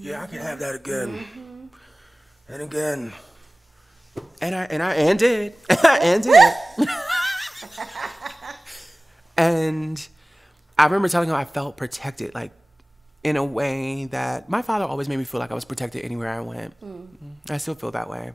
yeah, I can have that again, mm-hmm. and again, and I and I and did and did. and I remember telling him I felt protected, like in a way that my father always made me feel like I was protected anywhere I went. Mm. I still feel that way,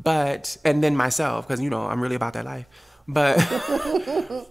but and then myself because you know I'm really about that life. But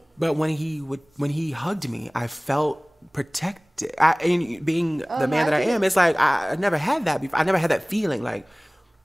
but when he would when he hugged me, I felt protected. I and being the man that I am, it's like I, I never had that before. I never had that feeling like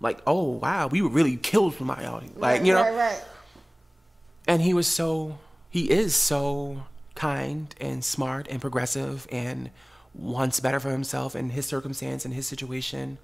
like oh wow we were really killed somebody out here. like you know Right, right. and he was so he is so kind and smart and progressive and wants better for himself and his circumstance and his situation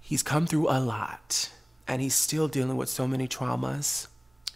he's come through a lot and he's still dealing with so many traumas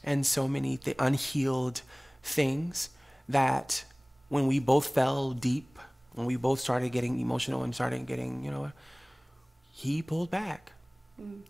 and so many th- unhealed things that when we both fell deep when we both started getting emotional and started getting you know he pulled back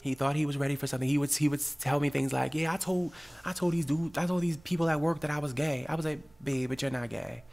he thought he was ready for something. He would he would tell me things like, "Yeah, I told I told these dudes, I told these people at work that I was gay." I was like, "Babe, but you're not gay."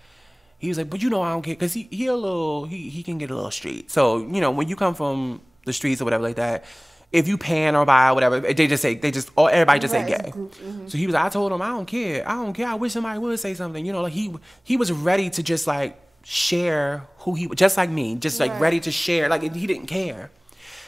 He was like, "But you know I don't care, cause he he a little he he can get a little street. So you know when you come from the streets or whatever like that, if you pan or bi or whatever, they just say they just all everybody just Right, say gay. mm-hmm. So he was. I told him I don't care. I don't care. I wish somebody would say something. You know, like he he was ready to just like share who he was, just like me, just like Right. ready to share. Like he didn't care.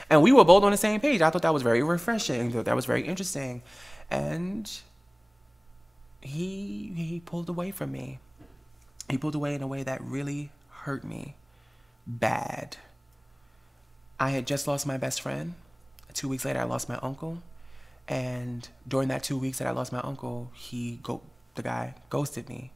And we were both on the same page. I thought that was very refreshing. Thought that was very interesting. And he he pulled away from me. He pulled away in a way that really hurt me bad. I had just lost my best friend. Two weeks later, I lost my uncle. And during that two weeks that I lost my uncle, he go the guy ghosted me,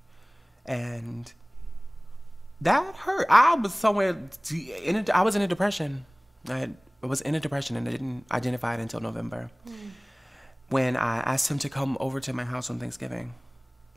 and that hurt. I was somewhere in a, I was in a depression. I, had, I was in a depression and I didn't identify it until November hmm. when I asked him to come over to my house on Thanksgiving,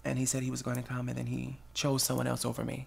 and he said he was going to come, and then he chose someone else over me.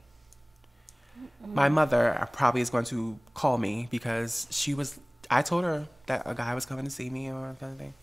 My mother probably is going to call me because she was. I told her that a guy was coming to see me or that kind of thing,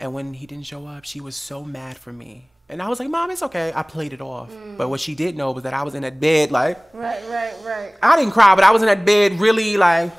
and when he didn't show up, she was so mad for me. And I was like, "Mom, it's okay." I played it off, mm. but what she did know was that I was in that bed, like Right, right, right. I didn't cry, but I was in that bed, really like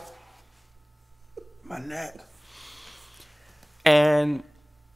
my neck. And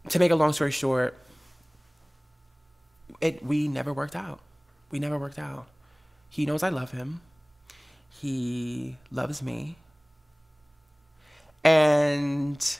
to make a long story short, it we never worked out. We never worked out. He knows I love him. He loves me. And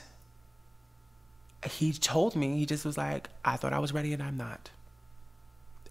he told me, he just was like, I thought I was ready and I'm not.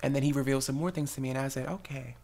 And then he revealed some more things to me and I said, okay.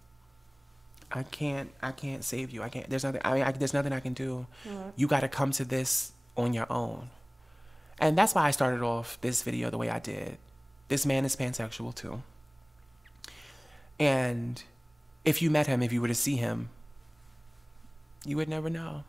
I can't I can't save you. I can't there's nothing I mean I, there's nothing I can do. Mm-hmm. You got to come to this on your own. And that's why I started off this video the way I did. This man is pansexual too. And if you met him, if you were to see him, you would never know.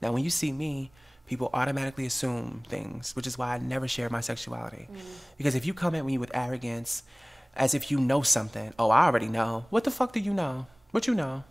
Now, when you see me, people automatically assume things, which is why I never share my sexuality. Mm. Because if you come at me with arrogance, as if you know something, oh, I already know. What the fuck do you know? What you know?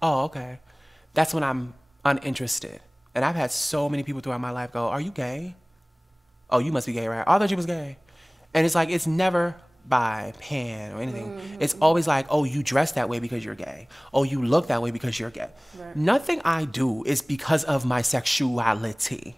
Oh, okay. That's when I'm uninterested. And I've had so many people throughout my life go, Are you gay? Oh, you must be gay, right? Oh, I thought you was gay. And it's like, it's never bi pan or anything. It's mm-hmm. always like, oh, you dress that way because you're gay. Oh, you look that way because you're gay. Nothing I do is because of my sexuality.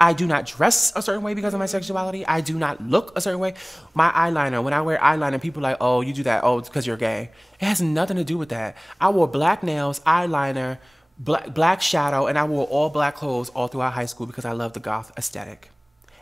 I do not dress a certain way because of my mm-hmm. sexuality. I do not look a certain way. My eyeliner, when I wear eyeliner, people are like, oh, you do that. Oh, it's because you're gay. It has nothing to do with that. I wore black nails, eyeliner, black, black shadow, and I wore all black clothes all throughout high school because I love the goth aesthetic.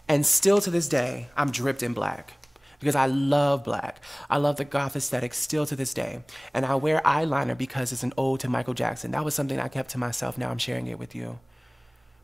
And still to this day, I'm dripped in black because I love black. I love the goth aesthetic still to this day. And I wear eyeliner because it's an ode to Michael Jackson. That was something I kept to myself. Now I'm sharing it with you.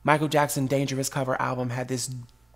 Michael Jackson Dangerous cover album had this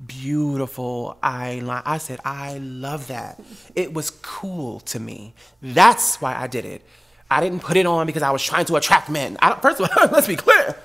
beautiful eyeline. I said, I love that. It was cool to me. That's why I did it. I didn't put it on because I was trying to attract men. I, first of all, let's be clear.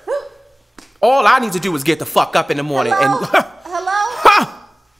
All I need to do is get the fuck up in the morning Hello? and Hello?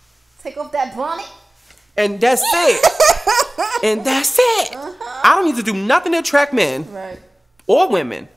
Take off that bonnet. And that's it. and that's it. I don't need to do nothing to attract men Right. or women,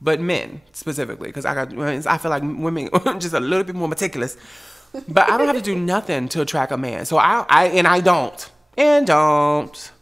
but men specifically, because I got I feel like women are just a little bit more meticulous. But I don't have to do nothing to attract a man. So I, I and I don't and don't.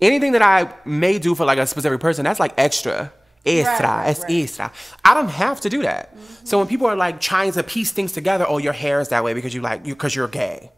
Anything that I may do for like a specific person, that's like extra. Extra, right, it's right. Mm-hmm. extra. I don't have to do that. So when people are like trying to piece things together, oh, your hair is that way because you like you because you're gay.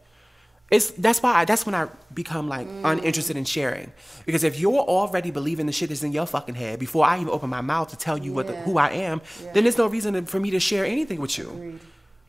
It's that's why I, that's when I become like Mm. uninterested in sharing because if you're already believing the shit is in your fucking head before I even open my mouth to tell you what the, who I am, then there's no reason for me to share anything with you.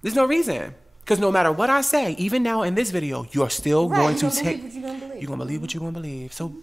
There's no reason because no matter what I say, even now in this video, you're still Right, going you to take. believe what you gonna believe. You're gonna believe what you're gonna believe. So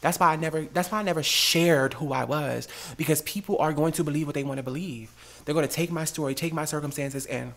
that's why I never. That's why I never shared who I was because people are going to believe what they want to believe. They're going to take my story, take my circumstances, and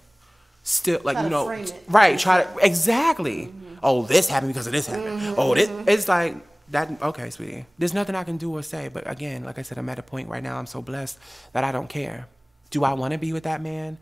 still like Try you know right try to exactly. oh this happened because of this happened. Oh this it's like that okay sweetie. There's nothing i can do or say but again like i said i'm at a point right now i'm so blessed that i don't care. Do i want to be with that man?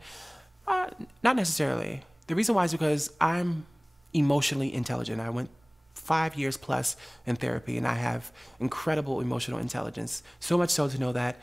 Uh, not necessarily. The reason why is because i'm emotionally intelligent. I went five years plus in therapy and i have incredible emotional intelligence. So much so to know that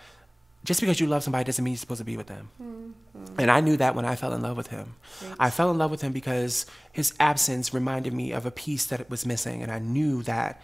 just because you love somebody doesn't mean you're supposed to be with them mm-hmm. and I knew that when I fell in love with him. I fell in love with him because his absence reminded me of a piece that was missing, and I knew that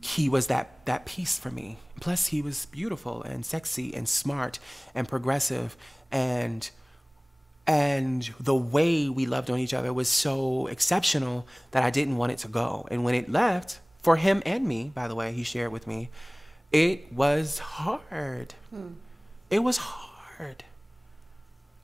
he was that that piece for me. Plus, he was beautiful and sexy and smart and progressive, and and the way we loved on each other was so exceptional that I didn't want it to go. And when it left, for him and me, by the way, he shared with me, it was hard. Hmm. It was hard.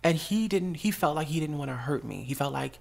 And he didn't he felt like he didn't want to hurt me. He felt like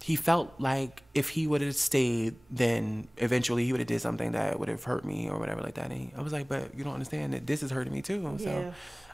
he felt like if he would have stayed then eventually he would have did something that would have hurt me or whatever like that. And he, i was like but you don't understand that this is hurting me too so Yeah.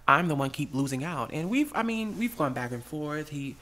i'm the one keep losing out. And we've i mean we've gone back and forth. He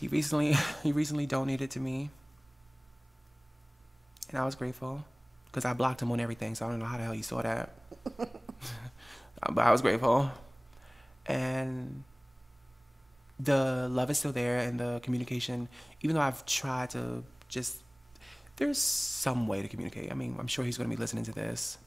he recently he recently donated to me. And i was grateful because i blocked him on everything so i don't know how the hell you saw that. But i was grateful. And the love is still there and the communication even though i've tried to just there's some way to communicate. I mean i'm sure he's going to be listening to this.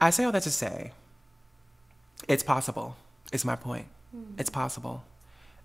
I say all that to say it's possible it's my point. Hmm. It's possible.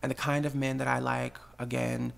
And the kind of men that i like again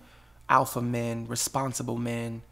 alpha men responsible men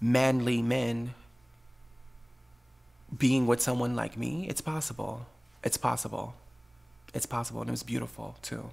manly men being with someone like me, it's possible. It's possible. It's possible. And it was beautiful too.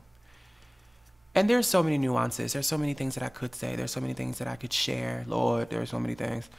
And there's so many nuances. There's so many things that I could say. There's so many things that I could share. Lord, there's so many things.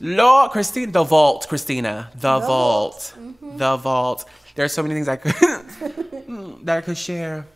Lord, Christina, the vault, Christina, the, vault, mm-hmm. the vault. There's so many things I could that I could share,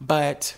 but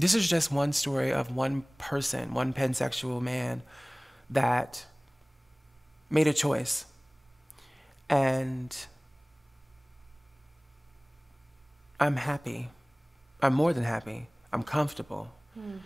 this is just one story of one person, one pansexual man that made a choice. And I'm happy. I'm more than happy. I'm comfortable. Hmm.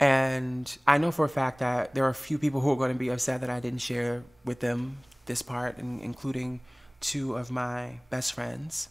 And I know for a fact that there are a few people who are going to be upset that I didn't share with them this part, and including two of my best friends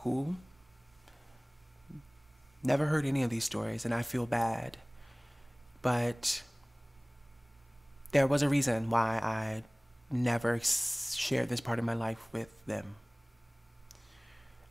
who never heard any of these stories, and I feel bad. But there was a reason why I never shared this part of my life with them.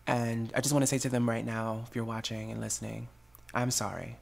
And I just want to say to them right now, if you're watching and listening, I'm sorry.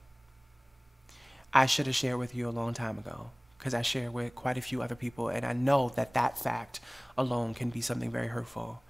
I should have shared with you a long time ago because I shared with quite a few other people, and I know that that fact alone can be something very hurtful.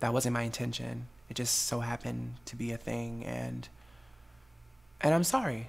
That wasn't my intention. It just so happened to be a thing, and and I'm sorry.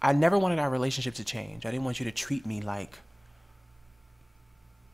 I never wanted our relationship to change. I didn't want you to treat me like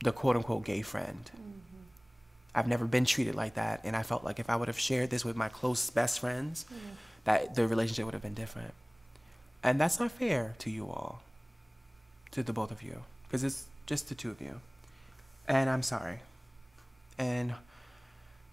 the quote unquote gay friend. Mm-hmm. I've never been treated like that, and I felt like if I would have shared this with my close best friends, mm-hmm. that the relationship would have been different. And that's not fair to you all, to the both of you, because it's just the two of you. And I'm sorry. And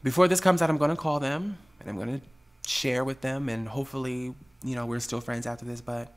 before this comes out, I'm going to call them and I'm going to share with them. And hopefully, you know, we're still friends after this. But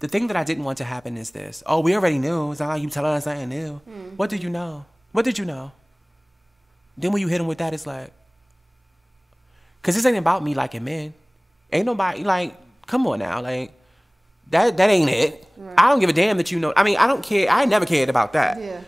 the thing that I didn't want to happen is this. Oh, we already knew. It's not like you telling us something new. Mm. What did you know? What did you know? Then when you hit him with that, it's like, because this ain't about me liking men. Ain't nobody, like, come on now. Like, that that ain't it. I don't give a damn that you know. I mean, I don't care. I never cared about that. Yeah.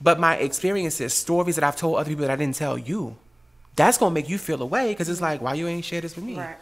But my experiences, stories that I've told other people that I didn't tell you, that's gonna make you feel away because it's like, why you ain't share this with me? Right.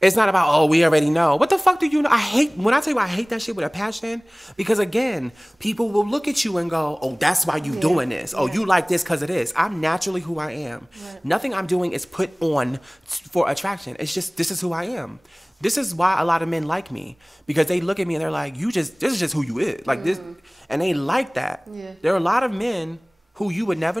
It's not about oh we already know. What the fuck do you know? I hate when I tell you I hate that shit with a passion because again, people will look at you and go, oh that's why you Yeah. doing this. Oh Yeah. you like this because it is. I'm naturally who I am. Right. Nothing I'm doing is put on for attraction. It's just this is who I am. This is why a lot of men like me because they look at me and they're like, you just this is just who you is. Like this, mm-hmm. and they like that. Yeah. There are a lot of men who you would never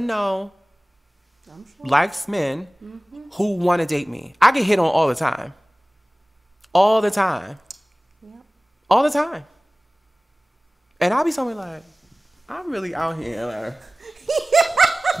know sure. likes men who want to date me. I get hit on all the time. All the time. Yep. All the time. And I'll be somewhere like, I'm really out here. Like,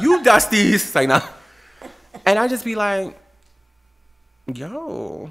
you dusties. Like, nah. And I just be like, yo,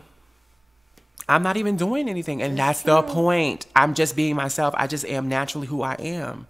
I'm not even doing anything. And that's the point. I'm just being myself. I just am naturally who I am.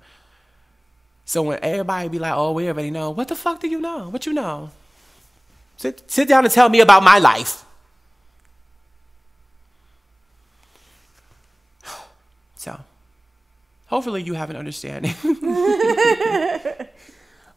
So when everybody be like, oh, we already know, what the fuck do you know? What you know? Sit, sit down and tell me about my life. So, hopefully you have an understanding.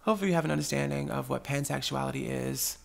hopefully you have an understanding of what pansexuality is.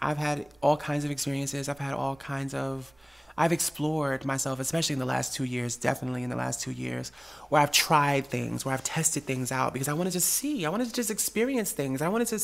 I've had all kinds of experiences. I've had all kinds of I've explored myself, especially in the last two years, definitely in the last two years, where I've tried things, where I've tested things out because I wanted to see, I wanted to just experience things. I wanted to,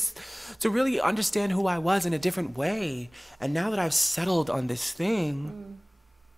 to really understand who I was in a different way. And now that I've settled on this thing, mm.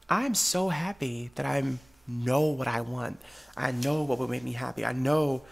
I'm so happy that I know what I want. I know what will make me happy. I know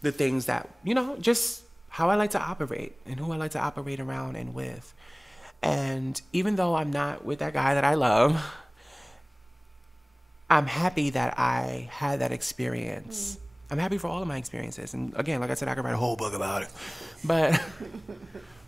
the things that, you know, just how I like to operate and who I like to operate around and with. And even though I'm not with that guy that I love, I'm happy that I had that experience. I'm happy for all of my experiences. And again, like I said, I could write a whole book about it. But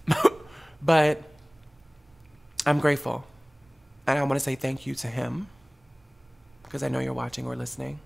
but I'm grateful. And I want to say thank you to him because I know you're watching or listening.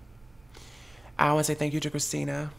I want to say thank you to Christina.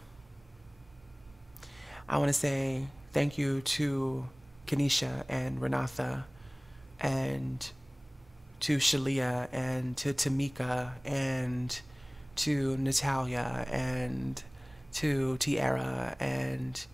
I want to say thank you to Kenesha and Renatha and to Shalia and to Tamika and to Natalia and to Tiara and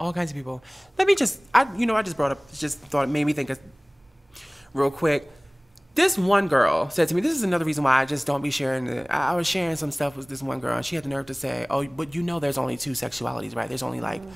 all kinds of people. Let me just, I, you know, I just brought up, just thought it made me think of, real quick. This one girl said to me, this is another reason why I just don't be sharing. The, I I was sharing some stuff with this one girl, and she had the nerve to say, "Oh, but you know, there's only two sexualities, right? There's only like." Mm.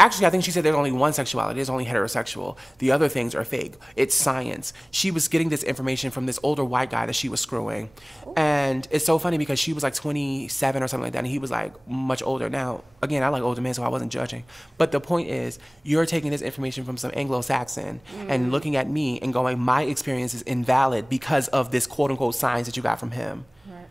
Actually, I think she said there's only one sexuality. There's only heterosexual. The other things are fake. It's science. She was getting this information from this older white guy that she was screwing. And it's so funny because she was like 27 or something like that. And he was like much older. Now, again, I like older men, so I wasn't judging. But the point is, you're taking this information from some Anglo Saxon and mm. looking at me and going, my experience is invalid because of this quote unquote science that you got from him Right.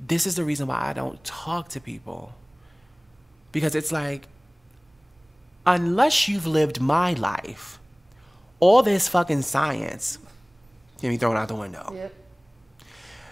this is the reason why I don't talk to people. Because it's like, unless you've lived my life, all this fucking science can be thrown out the window. Yep.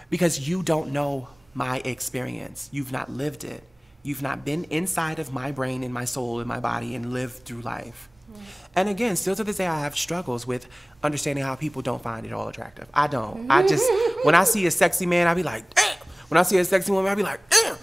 Because you don't know my experience. You've not lived it. You've not been inside of my brain and my soul and my body and lived through life. Mm. And again, still to this day, I have struggles with understanding how people don't find it all attractive. I don't. I just, when I see a sexy man, I be like, damn. When I see a sexy woman, I be like, damn.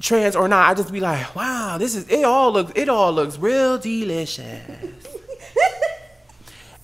Trans or not, I just be like, wow, this is, it all looks, it all looks real delicious.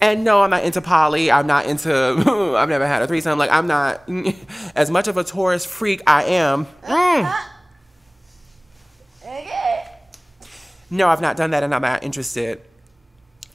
And no, I'm not into poly. I'm not into. I've never had a threesome. Like I'm not as much of a tourist freak. I am. Mm. Okay. No, I've not done that, and I'm not interested.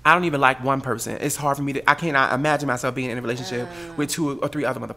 I don't even like one person. It's hard for me to. I cannot imagine myself being in a relationship with two or three other mother.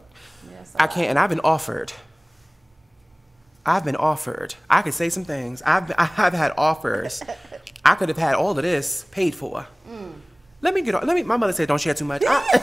Yes, I can't, and I've been offered. I've been offered. I could say some things. I've been, I've had offers. I could have had all of this paid for. Mm. Let me get. on- Let me. My mother said, "Don't share too much." I-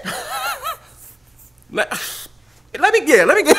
let, let me get. Let me get.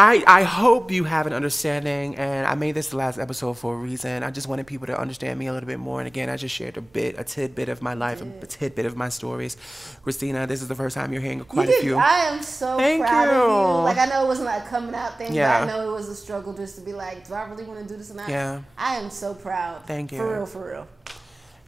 I I hope you have an understanding, and I made this the last episode for a reason. I just wanted people to understand me a little bit more, and again, I just shared a bit, a tidbit of my life, a tidbit of my stories. Christina, this is the first time you're hearing quite You a few. I am so Thank proud of you. you. Like I know it wasn't like a coming out thing, Yeah. but I know it was a struggle just to be like, do I really want to do this or not? Yeah. I am so proud. Thank you. For real, for real.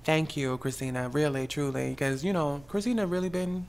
Thank you, Christina. Really, truly, because you know, Christina really been.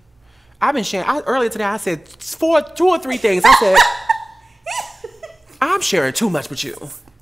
I've been sharing. I, earlier today, I said four, two or three things. I said I'm sharing too much with you,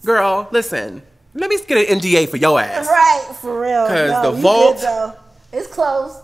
girl. Listen, let me get an NDA for your ass. Right, for real. 'Cause No, the you vault- good. It's closed.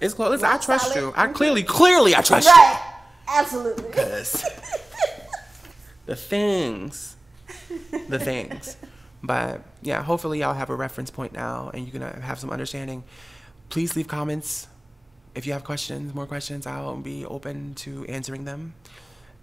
It's close. Listen, I trust solid. you. I clearly, clearly, I trust you. Right. Absolutely. you. 'Cause the things, the things. But yeah, hopefully y'all have a reference point now, and you can uh, have some understanding. Please leave comments if you have questions, more questions. I'll be open to answering them.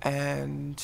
And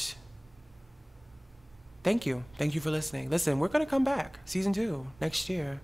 thank you, thank you for listening. Listen, we're gonna come back season two next year.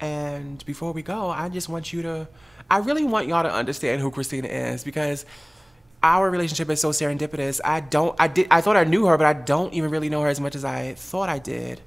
And before we go, I just want you to, I really want y'all to understand who Christina is because our relationship is so serendipitous. I don't, I did, I thought I knew her, but I don't even really know her as much as I thought I did.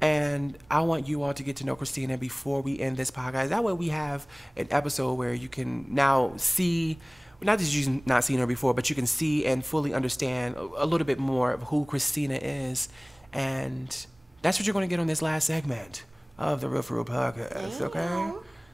And I want you all to get to know Christina before we end this podcast. That way we have an episode where you can now see, not that you've not seen her before, but you can see and fully understand a, a little bit more of who Christina is. And that's what you're going to get on this last segment of the Real For Real podcast, okay?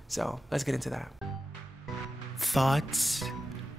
So let's get into that. Thoughts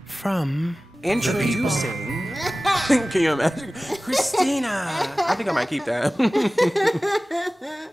from introducing. Can you imagine? Christina. I think I might keep that.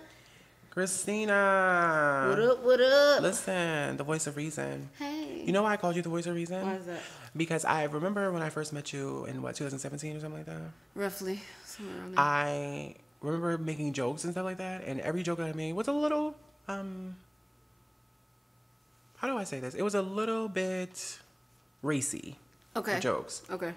Christina. What up, what up? Listen, the voice of reason. Hey. You know why I called you the voice of reason? Why is that? Because I remember when I first met you in what 2017 or something like that. Roughly. Somewhere around there. I remember making jokes and stuff like that, and every joke that I made was a little um. How do I say this? It was a little bit racy. okay. Jokes, Okay.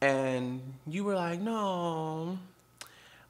and you were like, "No."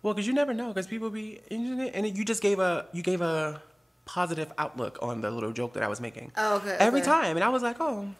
Well, because you never know, because people be and you just gave a you gave a positive outlook on the little joke that I was making. Oh, okay, Every okay. time, and I was like, "Oh,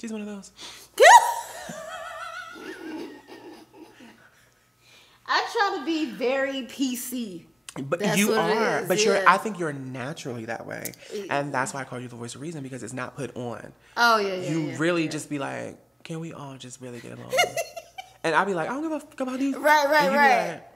she's one of those." I try to be very PC. But That's you are. but you're. I think you're naturally that way, and that's why I call you the voice of reason because it's not put on. Oh yeah, yeah. you yeah, really yeah. just be like, "Can we all just really get along?" and I'll be like, "I don't give a fuck about these." Right, right, and you be right. Like,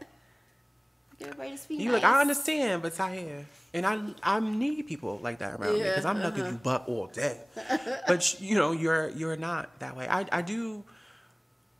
everybody to speak you nice. like, I understand, but Tahir, and I I need people like that around me because I'm not giving you butt all day. but you know, you're you're not that way. I I do.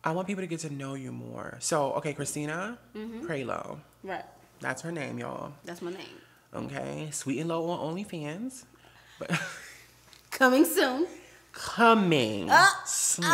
I want people to get to know you more. So okay, Christina Mm-hmm. Prileau, Right. that's her name, y'all. That's my name. Okay, sweet and low on OnlyFans, but Coming soon. coming Ah, soon.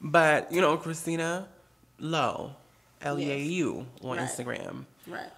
But you know, Christina Leau, L E A U on Right. Instagram. Right.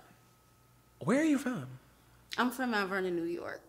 Where are you from? I'm from Mount Vernon, New York.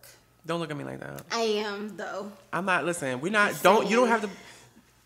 Don't look at me like that. I am though. I'm not. Listen, we're not. Don't you don't have to.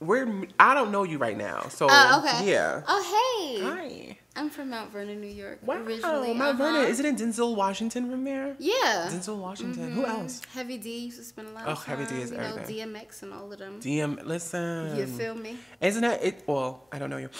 We're. I don't know you right now, so Oh, okay. yeah. Oh, hey. Hi. I'm from Mount Vernon, New York. Wow, Originally. Mount uh-huh. Vernon. Is it in Denzel Washington from there? Yeah. Denzel Washington. Who else? Heavy D used to spend a lot Oh, of time. Heavy D is you know, everything. DMX and all of them. DM. Listen. you feel me? Isn't that it? Well, I don't know you.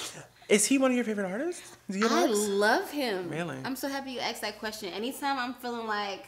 Is he one of your favorite artists? I DMX? love him. Really? I'm so happy you asked that question. Anytime I'm feeling like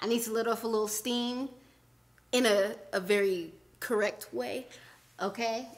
I need to let off a little steam in a, a very correct way, okay?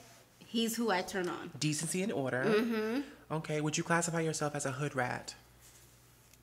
He's who I turn on. Decency and order. Mm-hmm. Okay. Would you classify yourself as a hood rat?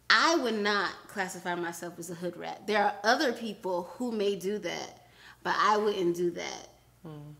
I would not classify myself as a hood rat. There are other people who may do that, but I wouldn't do that. Hmm.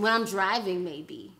When I'm driving, maybe.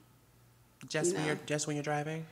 Just when No. you're just when you're driving.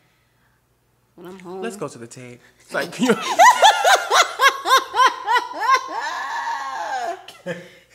When I'm home. Let's go to the tape. It's like you.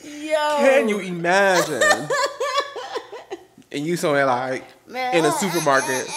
Yo. Can you imagine? and you somewhere like in a supermarket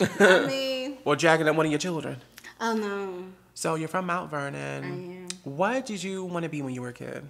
I mean, or jacking up one of your children. oh no. So you're from Mount Vernon. I am. What did you want to be when you were a kid?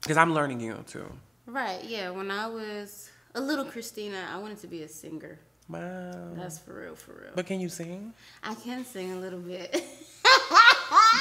Because I'm learning you too. Right, yeah. When I was a little Christina, I wanted to be a singer. Wow. That's for real, for real. But can you sing? I can sing a little bit.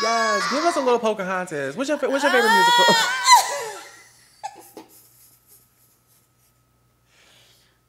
Yes. Give us a little Pocahontas. What's your What's your favorite musical?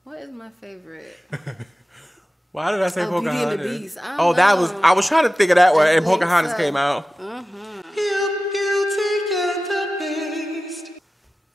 what is my favorite. Why did I say Oh, Beauty and the Pocahontas? Beast. Oh, don't that was I was trying to think of that one, I and Pocahontas so. came out. Mm-hmm. Beauty and the Beast.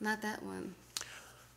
Not that one.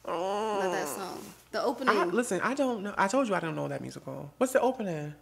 Oh. Not that song. The opening. I, listen, I don't know. I told you I don't know that musical. What's the opening?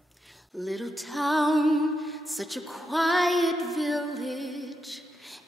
Little town, such a quiet village.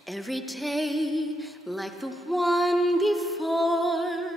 Every day like the one before.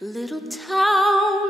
Little town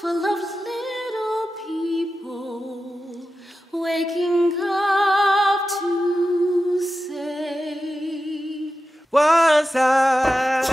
full of little people waking up to say. What's up?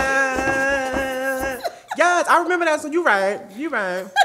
I remember that song. You right. You right.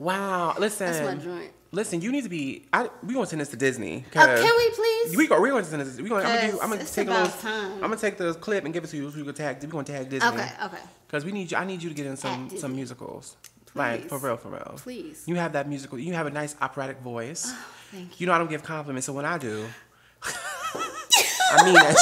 Wow. Listen. That's my joint. Listen, you need to be. I, we gonna send this to Disney. Uh, can we please? We go. We're going to send this. We going. I'm gonna. I'm gonna take a little. time. I'm gonna take the clip and give it to you. So we can tag. We gonna tag Disney. Okay, okay. Because we need you. I need you to get in some some musicals. Like for real, for real. Please. You have that musical. You have a nice operatic voice. Thank you. You know I don't give compliments, so when I do, I mean that.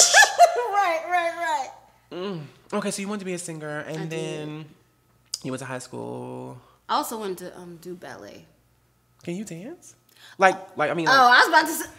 right, right, right. Okay, so you want to be a singer, and I did. You went to high school. I also wanted to um, do ballet. Can you dance? Like, like I mean, Oh, I was about to say.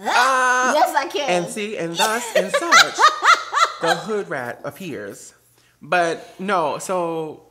Ah, yes, I can. and see, and thus and such, the hood rat appears. But no, so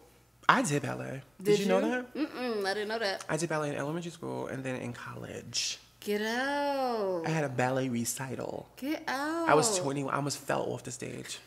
I did ballet. Did, you, know that? Mm-mm, I didn't know that. I did ballet in elementary school and then in college. Get out. I had a ballet recital. Get out. I was 21. I almost fell off the stage.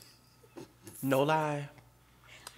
No lie.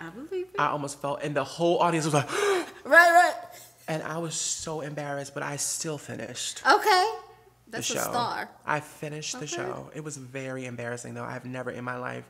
I believe it. I almost fell, and the whole audience was like, right, right. and I was so embarrassed, but I still finished Okay. the That's show. a star. I finished the show. It was very embarrassing, though. I've never in my life.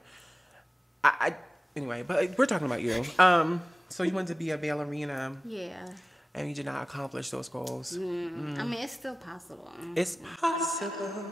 I, I anyway, but we're talking about you. Um, so you wanted to be a ballerina, Yeah. and you did not accomplish those goals. Mm. I mean, it's still possible. It's possible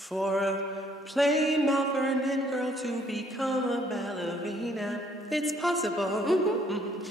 for a plain Mount Vernon girl to become a ballerina. It's possible. Mhm.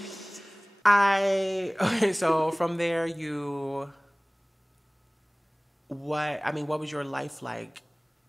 I okay. So from there, you what? I mean, what was your life like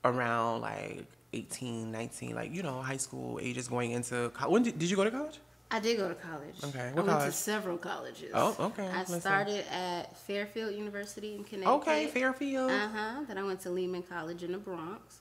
around like 18, 19, like you know, high school ages, going into? When did, did you go to college? I did go to college. Okay, I what went to several colleges. Oh, okay, I listen. started at Fairfield University in Connecticut. Okay, Fairfield. Uh huh. Then I went to Lehman College in the Bronx.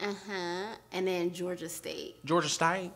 Uh huh. And then Georgia State. Georgia State.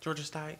Georgia State.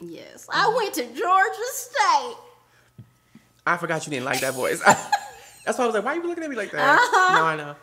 Yes, I went to Georgia State. I forgot you didn't like that voice. That's why I was like, why are you looking at me like that? Uh-huh. No, I know.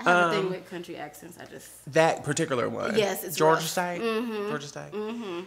I have a Um, thing with country accents. I just That particular one. Yes, it's Georgia rough. State. Georgia State. Mm-hmm.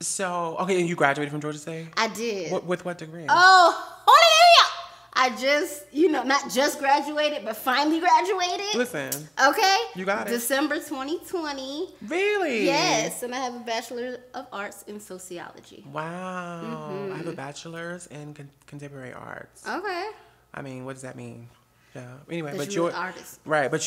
So okay, and you graduated from Georgia State. I did. What, with what degree? Oh, holy hallelujah! I just, you know, not just graduated, but finally graduated. Listen, Okay. You got it. December 2020. really? Yes, and I have a bachelor of arts in sociology. Wow. I have a mm-hmm. bachelor's in con- contemporary arts. Okay. I mean, what does that mean? Yeah. Anyway, but you're an artist. right, but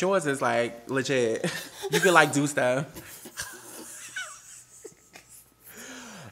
yours is like legit. you could like do stuff.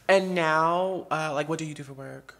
And now, uh, like, what do you do for work?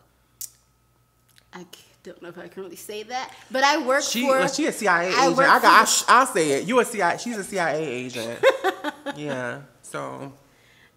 I don't know if I can really say that, but I work She, for. well, she a CIA I agent. I got. I for- I'll say it. You a CIA. She's a CIA agent. yeah. So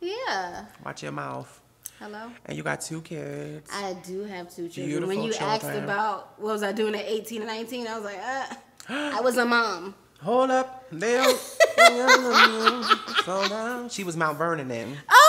yeah. watch your mouth. Hello. And you got two kids. I do have two children. Beautiful when you asked about what was I doing at 18 and 19, I was like, uh, I was a mom. Hold up, they don't. Down. She was Mount Vernon in. Oh!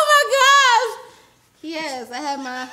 Yes, I had my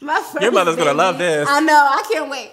my first. Your mother's gonna love this. I know. I can't wait.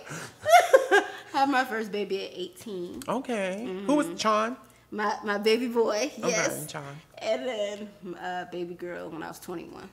I had my first baby at 18. Okay. Who was Chon? My my baby boy, Yes. Okay, Chon. and then uh, baby girl when I was 21.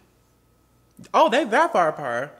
Oh, they that far apart.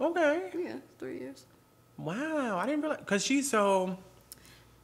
Okay. Yeah, three years. Wow, I didn't realize because she's so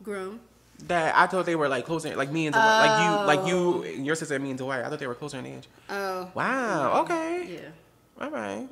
Grown. That I thought they were like closer, like me and Dwight, like you, like you, your sister and me and Dwight. I thought they were closer in age. Oh. Wow. Okay. Yeah. All right.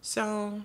So,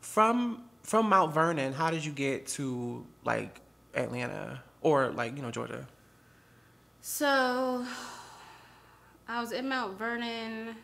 from from Mount Vernon, how did you get to like Atlanta or like you know Georgia? So, I was in Mount Vernon.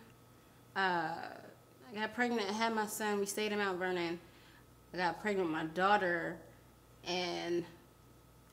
Uh, I got pregnant, had my son. We stayed in Mount Vernon. I got pregnant with my daughter, and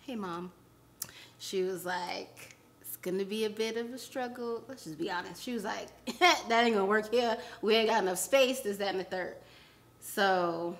hey, mom, she was like, "It's gonna be a bit of a struggle. Let's just be honest. She was like, that ain't gonna work here. We ain't got enough space, this, that, and the third. So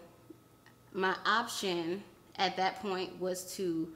my option at that point was to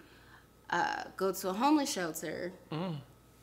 uh, go to a homeless shelter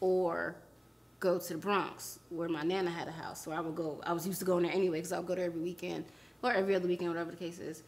or go to the Bronx where my nana had a house. So I would go. I was used to going there anyway because I would go there every weekend or every other weekend, whatever the case is.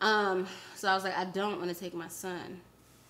Um, so I was like, I don't want to take my son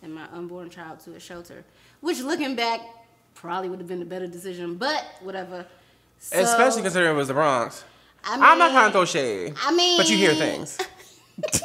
and my unborn child to a shelter, which looking back probably would have been a better decision, but whatever. So, Especially considering it was the Bronx. I I'm not trying to throw shade. I mean, But you hear things.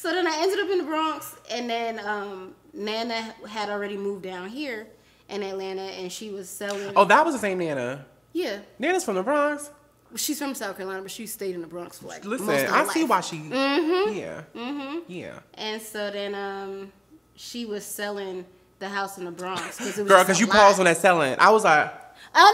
So then I ended up in the Bronx, and then um, Nana had already moved down here in Atlanta, and she was selling. Oh, that was the same Nana. yeah, Nana's from the Bronx. She's from South Carolina, but she stayed in the Bronx for like Listen, most of her I see life. why she. Mhm. Yeah. Mm-hmm. Yeah. And so then um, she was selling the house in the Bronx because it was Girl, because you lot. paused on that selling. I was like, Oh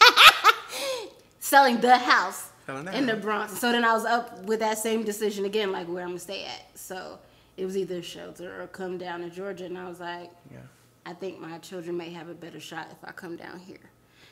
no! Selling the house Selling in the. Bronx. So then I was up with that same decision again, like where I'm gonna stay at. So it was either shelter or come down to Georgia, and I was like, yeah. I think my children may have a better shot if I come down here.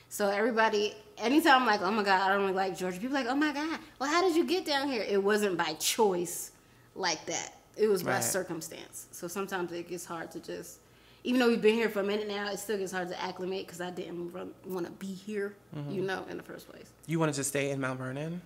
So everybody, anytime I'm like, oh my god, I don't really like Georgia, people are like, oh my god, well how did you get down here? It wasn't by choice like that. It was by Right. circumstance. So sometimes it gets hard to just, even though we've been here for a minute now, it still gets hard to acclimate because I didn't want to be here, Mm-hmm. you know, in the first place. You wanted to stay in Mount Vernon,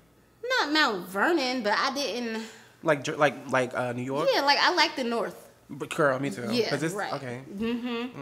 Not Mount Vernon, but I didn't. like like like uh, New York. Yeah, like I like the North. But girl, me too. Yeah, right. Okay. Mm-hmm.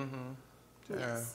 Yeah. Yes.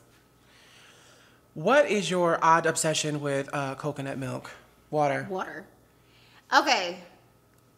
What is your odd obsession with uh, coconut milk, water? water. Okay.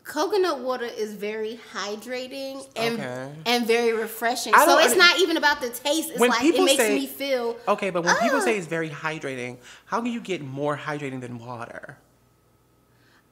Coconut water is very hydrating and Okay. and very refreshing. So it's not even about the taste. It's When like it makes say- me feel Okay, but when people Oh. say it's very hydrating, how can you get more hydrating than water?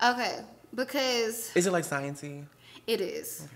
Okay. Because Is it like sciencey? it is.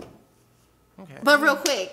Okay. Okay. But real quick,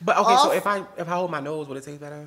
But okay, so if I if I hold my nose, would it taste better?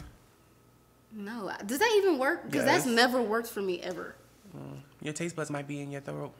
No. Does that even work? Because that's never worked for me ever. Mm, your taste buds might be in your throat.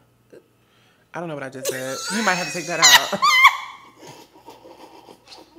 I don't know what I just said. You might have to take that out.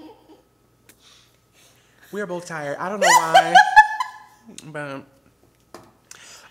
we are both tired. I don't know why. but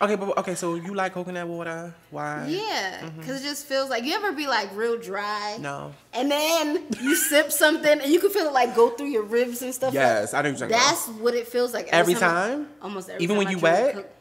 okay, but okay. So you like coconut water? Why? Yeah, because it just feels like you ever be like real dry, Mm-hmm. No. and then you sip something and you can feel it like go through your ribs and stuff. Yes, I know like, talking that's what it feels like Every I- time? almost every time. Even time when I you wet?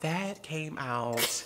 That came out.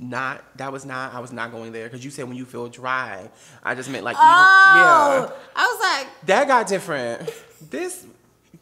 Not that was not. I was not going there because you said when you feel dry. I just meant like even, Oh, yeah. I was like, That got different. This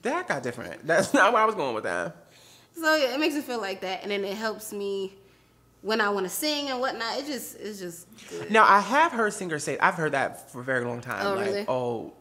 that got different. That's not where I was going with that. So yeah, it makes me feel like that, and then it helps me when I want to sing and whatnot. It just, it's just good. Now I have heard singers say I've heard that for a very long time. Oh, like, really? oh,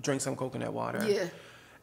drink some coconut water. Yeah,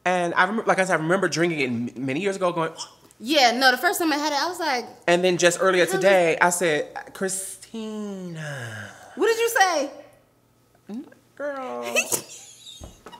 And I remember, like I said, I remember drinking it many years ago, going. yeah. No, the first time I had it, I was like, And then just earlier today, I said, Christina, what did you say? Mm, girl.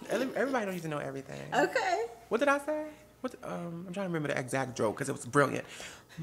Everybody don't need to know everything. Okay. What did I say? What? Um, I'm trying to remember the exact joke because it was brilliant,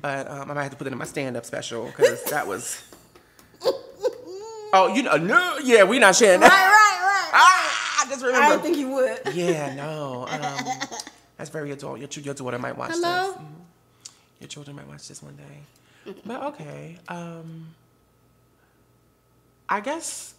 but um, I might have to put it in my stand-up special because that was. Oh, you know, no, yeah, we're not sharing that. right, right. Ah, I just remember. I didn't think you would. yeah, no, um, that's very adult. Your, your daughter might watch Hello? this. Mhm. Your children might watch this one day. But okay, um, I guess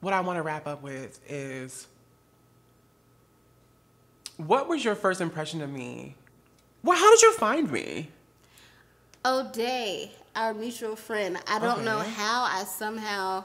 what I want to wrap up with is what was your first impression of me? Well, how did you find me? O'Day, our mutual friend. I don't know how I somehow.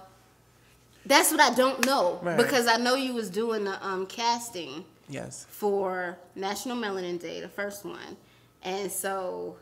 That's what I don't know Right. because I know you was doing the um, casting Yes. for National Melanin Day, the first one, and so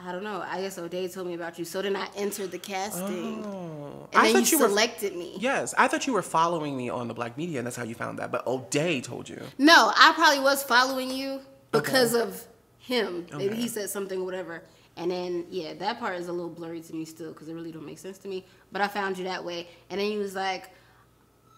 I don't know. I guess O'Day told me about you, so then I entered the casting, Oh, and I you, thought you were. selected me. Yes, I thought you were following me on the Black Media, and that's how you found that. But O'Day told you. No, I probably was following you because of him. Maybe Okay. he said something, whatever. And then, yeah, that part is a little blurry to me still because it really don't make sense to me. But I found you that way. And then he was like,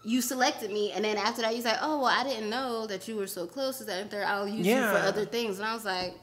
you selected me. And then after that, you was like, oh, well, I didn't know that you were so close to that and third. I'll use you for other things. And I was like,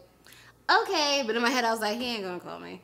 okay. But in my head, I was like, he ain't to call me.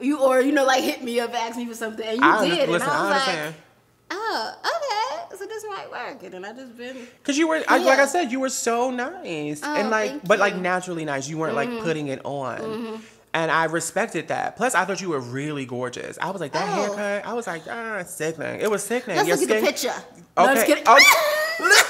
You Or, you know, like hit me up, ask me for something. And you I did. listen, and I I was understand. like, oh, okay. So this might work. And then I just been. Cause you were, I, like I said, you were so nice Oh, and like, but like. Mm-hmm. naturally nice. You weren't like putting it on, and I respected that. Plus, I thought you were really gorgeous. I was like that Oh. haircut. I was like, ah, sickening. It was sickening. Let's Your look at the skin- picture. No, I'm just Okay. kidding.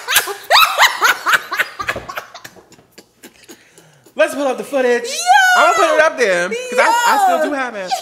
Let's pull up the footage. I'm gonna put it up there because I, I still do have it.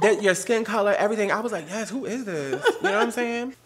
That your skin color, everything. I was like, yes, who is this? You know what I'm saying?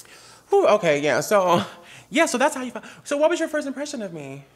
Whew, okay, yeah. So, yeah. So that's how you. Found, so, what was your first impression of me?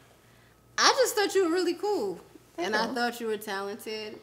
I just thought you were really cool. And I thought you were talented.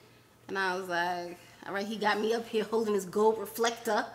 And I was like, all right, he got me up here holding his gold reflector,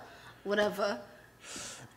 whatever.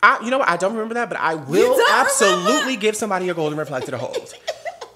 I, you know what? I don't remember that, but I will absolutely remember? give somebody a golden reflector to hold.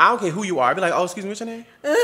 I don't care who you are. I'd be like, oh, excuse me, what's your name? Could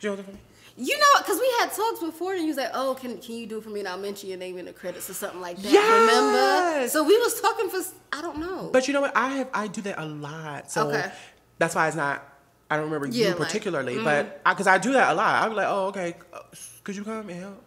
you hold it for me? You know, because we had talks before, and you was like, "Oh, can can you do it for me?" And I'll mention your name in the credits or something like that. Remember? Yes! So we was talking for I don't know. But you know what? I have I do that a lot. So Okay. that's why it's not. I don't remember Yeah, you like, mm-hmm. particularly, but because I, do that a lot. I'd be like, oh, okay. uh, Could you come and help?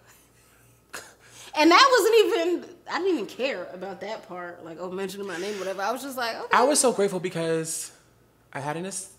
and that wasn't even I didn't even care about that part. Like, oh, mentioning my name, whatever. I was just like, okay. I was so grateful because I had an ass-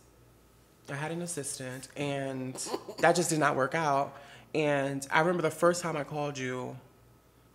I had an assistant, and that just did not work out. And I remember the first time I called you,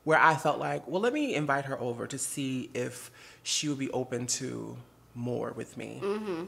where I felt like, well, let me invite her over to see if she would be open to more with me. Mm-hmm.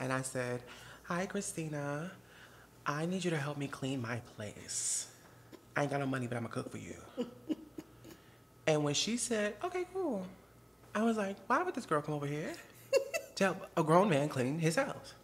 And I said, "Hi, Christina. I need you to help me clean my place. I ain't got no money, but I'm gonna cook for you." and when she said, "Okay, cool," I was like, "Why would this girl come over here to help a grown man clean his house?"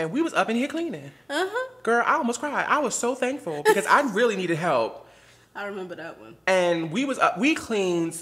And we was up in here cleaning. Uh huh. Girl, I almost cried. I was so thankful because I really needed help. I remember that one. And we was up. We cleaned.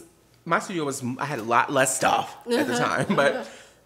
My studio was. I had a lot less stuff at the uh-huh. time, but uh-huh.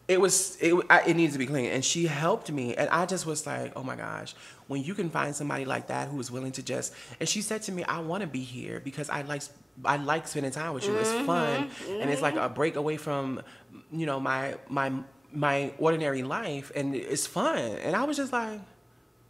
it was. It I, it needed to be clean, and she helped me. And I just was like, oh my gosh, when you can find somebody like that who is willing to just. And she said to me, I want to be here because I like. I like spending time with you. It's fun, mm-hmm. and it's like mm-hmm. a break away from, you know, my my my ordinary life, and it's fun. And I was just like,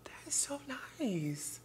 that's so nice.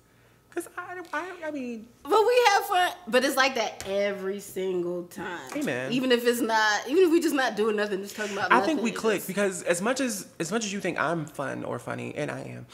Cause I, I, I mean, But we have fun. But it's like that every single time. Amen. Even if it's not, even if we just not doing nothing, just talking about. I think we click just- because as much as as much as you think I'm fun or funny, and I am,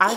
I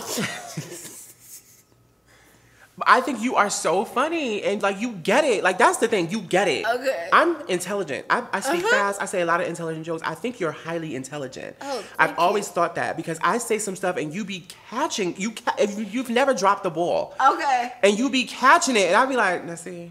I think you are so funny and like you get it. Like that's the thing, you get it. Okay. I'm intelligent. I, I speak Uh-huh. fast. I say a lot of intelligent jokes. I think you're highly intelligent. Oh, I've thank always thought that because I say some stuff and you be catching you. Ca- you- you've never dropped the ball Okay. and you be catching it, and I'd be like, let's see.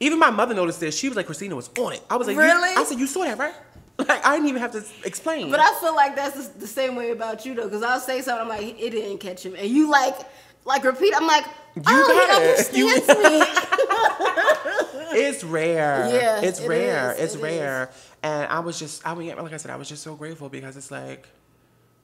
Even my mother noticed this. She was like, Christina was on it. I was like, you- Really? I said, you saw that, right? Like, I didn't even have to explain. But I feel like that's the, the same way about you though, because I'll say something, I'm like, it didn't catch him, and you like, like repeat. I'm like, oh, got he it. You- it's rare. Yeah, it's it rare. is, It's it rare. And I was just, I mean, like I said, I was just so grateful because it's like,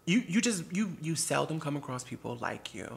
you, you just, you, you seldom come across people like you.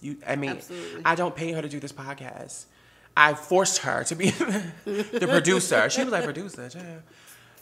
You, I mean, Mm. Absolutely. I don't pay her to do this podcast. I forced her to be the producer. She was like, producer, yeah.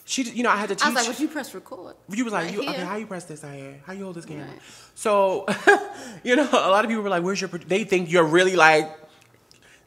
She, you know, I had to teach. I was like, would you press record? You was like, Right you, okay, how you press this out here? How you hold this camera? Right. So, you know, a lot of people were like, where's your, pro-" they think you're really like,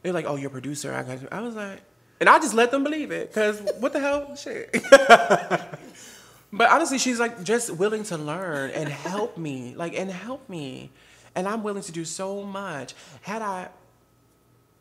they're like, oh, you're a producer. I got you. I was like, and I just let them believe it. Cause what the hell? Shit. but honestly, she's like just willing to learn and help me, like, and help me. And I'm willing to do so much. Had I,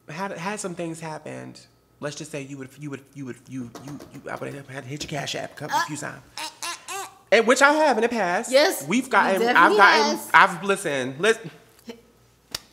had, had some things happened, let's just say you would, you would, you would, you, you, you I would have had to hit your cash app a couple, Uh, few times. Uh, uh, uh, and which I have in the past. Yes, we've gotten. I've gotten. has. I've listened. Listen.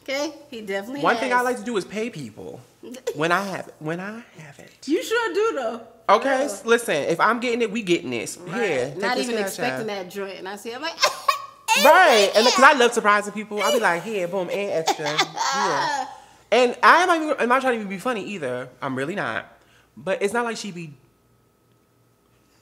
Okay, he definitely. One thing I like to do is pay people when I have it. When I have it. You sure do though. Okay, Yeah. listen. If I'm getting it, we getting this. Right. Take Not even expecting app. that joint, and I see. I'm like, Right, and because I love surprising people, I'll be like, here, boom, and extra. Yeah. And I'm not even. I'm not trying to be funny either. I'm really not. But it's not like she be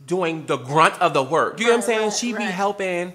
doing the grunt of the work. You know what I'm saying? right, she be right. helping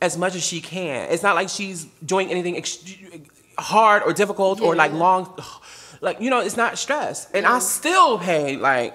as much as she can. It's not like she's doing anything ex- hard or difficult or like yeah. long. Like you know, it's not stress, and I still pay like.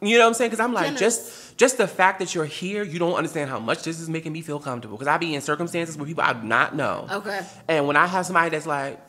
You know what I'm saying? Because I'm like, Generous. just just the fact that you're here, you don't understand how much this is making me feel comfortable. Because I be in circumstances where people I do not know. Okay. And when I have somebody that's like,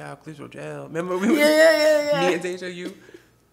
child, your jail. Remember we Yeah, yeah, yeah, yeah. me and Deja, you.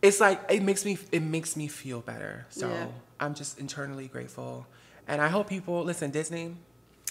it's like it makes me it makes me feel better. So Yeah. I'm just internally grateful, and I hope people listen. Disney.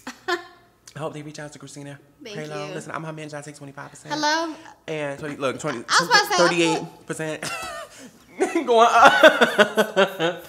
I hope they reach out to Christina. Thank Halo. you. Listen, I'm her manager. I take twenty five percent. Hello. And 20, look, 20, I was about 38 percent going up.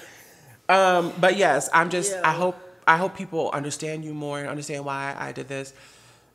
um, but yes, I'm just. I hope. I hope people understand you more and understand why I did this.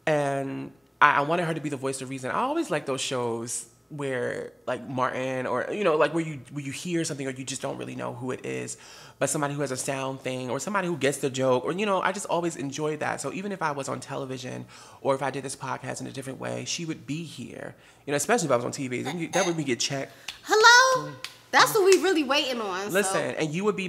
And I, I wanted her to be the voice of reason. I always like those shows where like Martin or you know like where you where you hear something or you just don't really know who it is but somebody who has a sound thing or somebody who gets the joke or you know I just always enjoy that so even if I was on television or if I did this podcast in a different way she would be here you know especially if I was on TV that would be get checked Hello. That's what we really waiting on. so- listen and you would be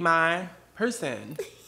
my person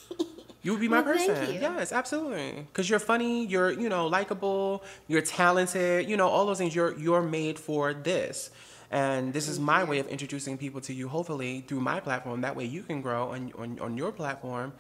you would be my Well, person. yes absolutely. Because you're funny you're you know likable you're talented you know all those things you're you're made for this. And this is my way of introducing people to you hopefully through my platform. That way you can grow on on, on your platform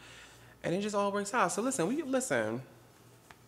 and it just all works out. So listen we listen.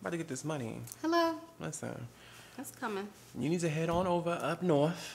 About to get this money. Hello. listen. That's coming. you need to head on over up north.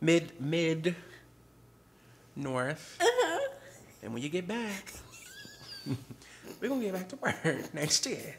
Mid mid north. Uh-huh. and when you get back we're gonna get back to work next year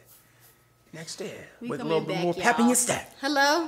next year We with a little bit back, more pep in y'all. your step Hello.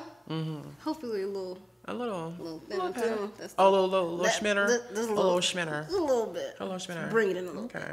Hopefully a little, a little little little thinner pep. That's oh a little little, little that- schminner that- a little schminner A little bit. a little schminner Bring it in a little. okay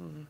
Mhm.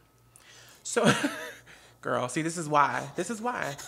so girl see this is why this is why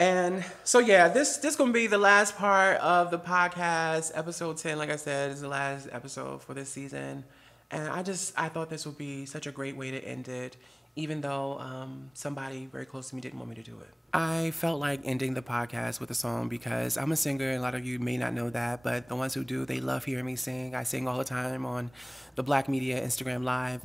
And so yeah, this this gonna be the last part of the podcast. Episode ten, like I said, is the last episode for this season. And I just I thought this would be such a great way to end it, even though um, somebody very close to me didn't want me to do it. I felt like ending the podcast with a song because I'm a singer, and a lot of you may not know that, but the ones who do, they love hearing me sing. I sing all the time on the Black Media Instagram Live,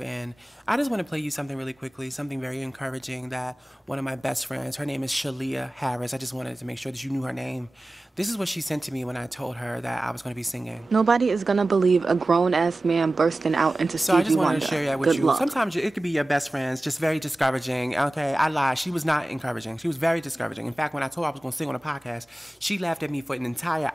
and I just want to play you something really quickly, something very encouraging that one of my best friends, her name is Shalia Harris. I just wanted to make sure that you knew her name. This is what she sent to me when I told her that I was going to be singing. Nobody is gonna believe a grown ass man bursting out into So I just wanted Wonder. to share that with Good you. luck. Sometimes it could be your best friends, just very discouraging. Okay, I lied. She was not encouraging. She was very discouraging. In fact, when I told her I was going to sing on a podcast, she laughed at me for an entire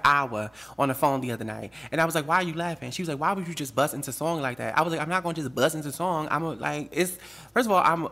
hour on the phone the other night. And I was like, "Why are you laughing?" She was like, "Why would you just bust into song like that?" I was like, "I'm not going to just bust into song. I'm a, like, it's first of all, I'm."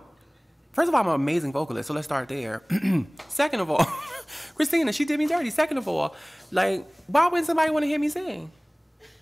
First of all, I'm an amazing vocalist, so let's start there. Second of all, Christina, she did me dirty. Second of all, like, why wouldn't somebody want to hear me sing?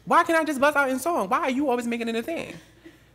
Why can't I just bust out in song? Why are you always making it a thing?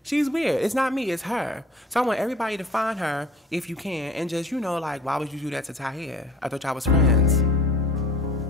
She's weird. It's not me, it's her. So I want everybody to find her if you can and just, you know, like, why would you do that to Tahir? I thought y'all was friends.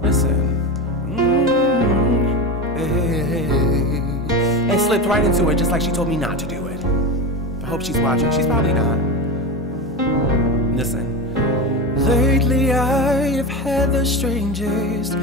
Listen. Mm, And slipped right into it just like she told me not to do it. I hope she's watching. She's probably not. Listen. Lately I have had the strangest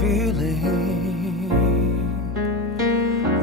feeling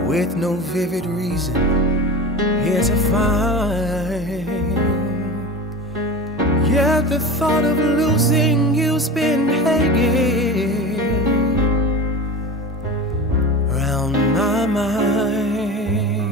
with no vivid reason here to find. Yet the thought of losing you's been hanging around my mind.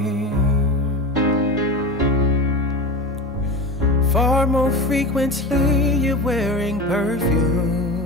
Far more frequently, you're wearing perfume.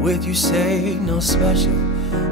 With you, say no special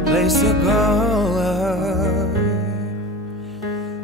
place to go.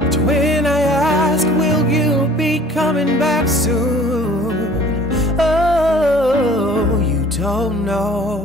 But when I ask, will you be coming back soon? Oh, you don't know.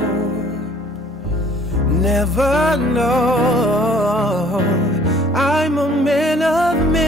Never know.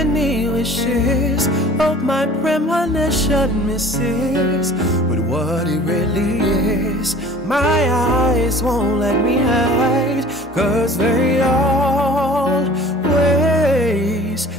Many wishes. Hope my premonition misses. But what it really is, my eyes won't let me hide. Cause they always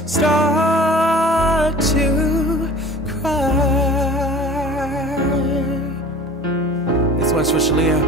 start to cry. This one's for Shalia.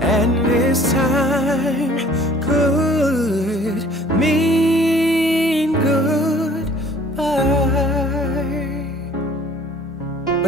and this time could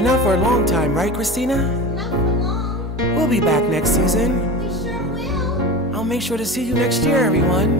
But not for a long time, right, Christina? Not for long. We'll be back next season. We sure will. I'll make sure to see you next year, everyone.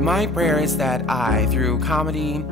My prayer is that I, through comedy,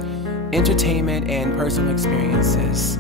entertainment, and personal experiences,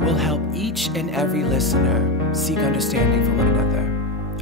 will help each and every listener seek understanding for one another.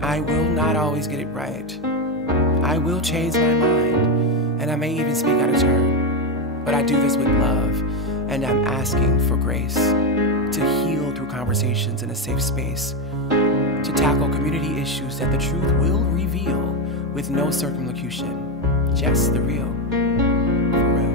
I will not always get it right. I will change my mind, and I may even speak out of turn. But I do this with love, and I'm asking for grace to heal through conversations in a safe space, to tackle community issues that the truth will reveal with no circumlocution, just the real. For real.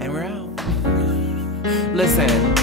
And we're out. Listen.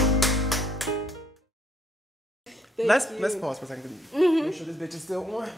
let's let's pause for a 2nd mm-hmm. Make sure this bitch is still on.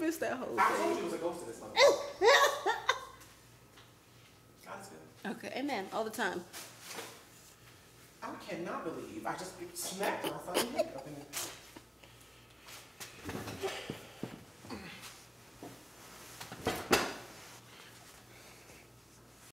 Missed that whole thing. I told you it was a ghost in this song. God is good. Okay, amen. All the time. I cannot believe I just smacked myself up in the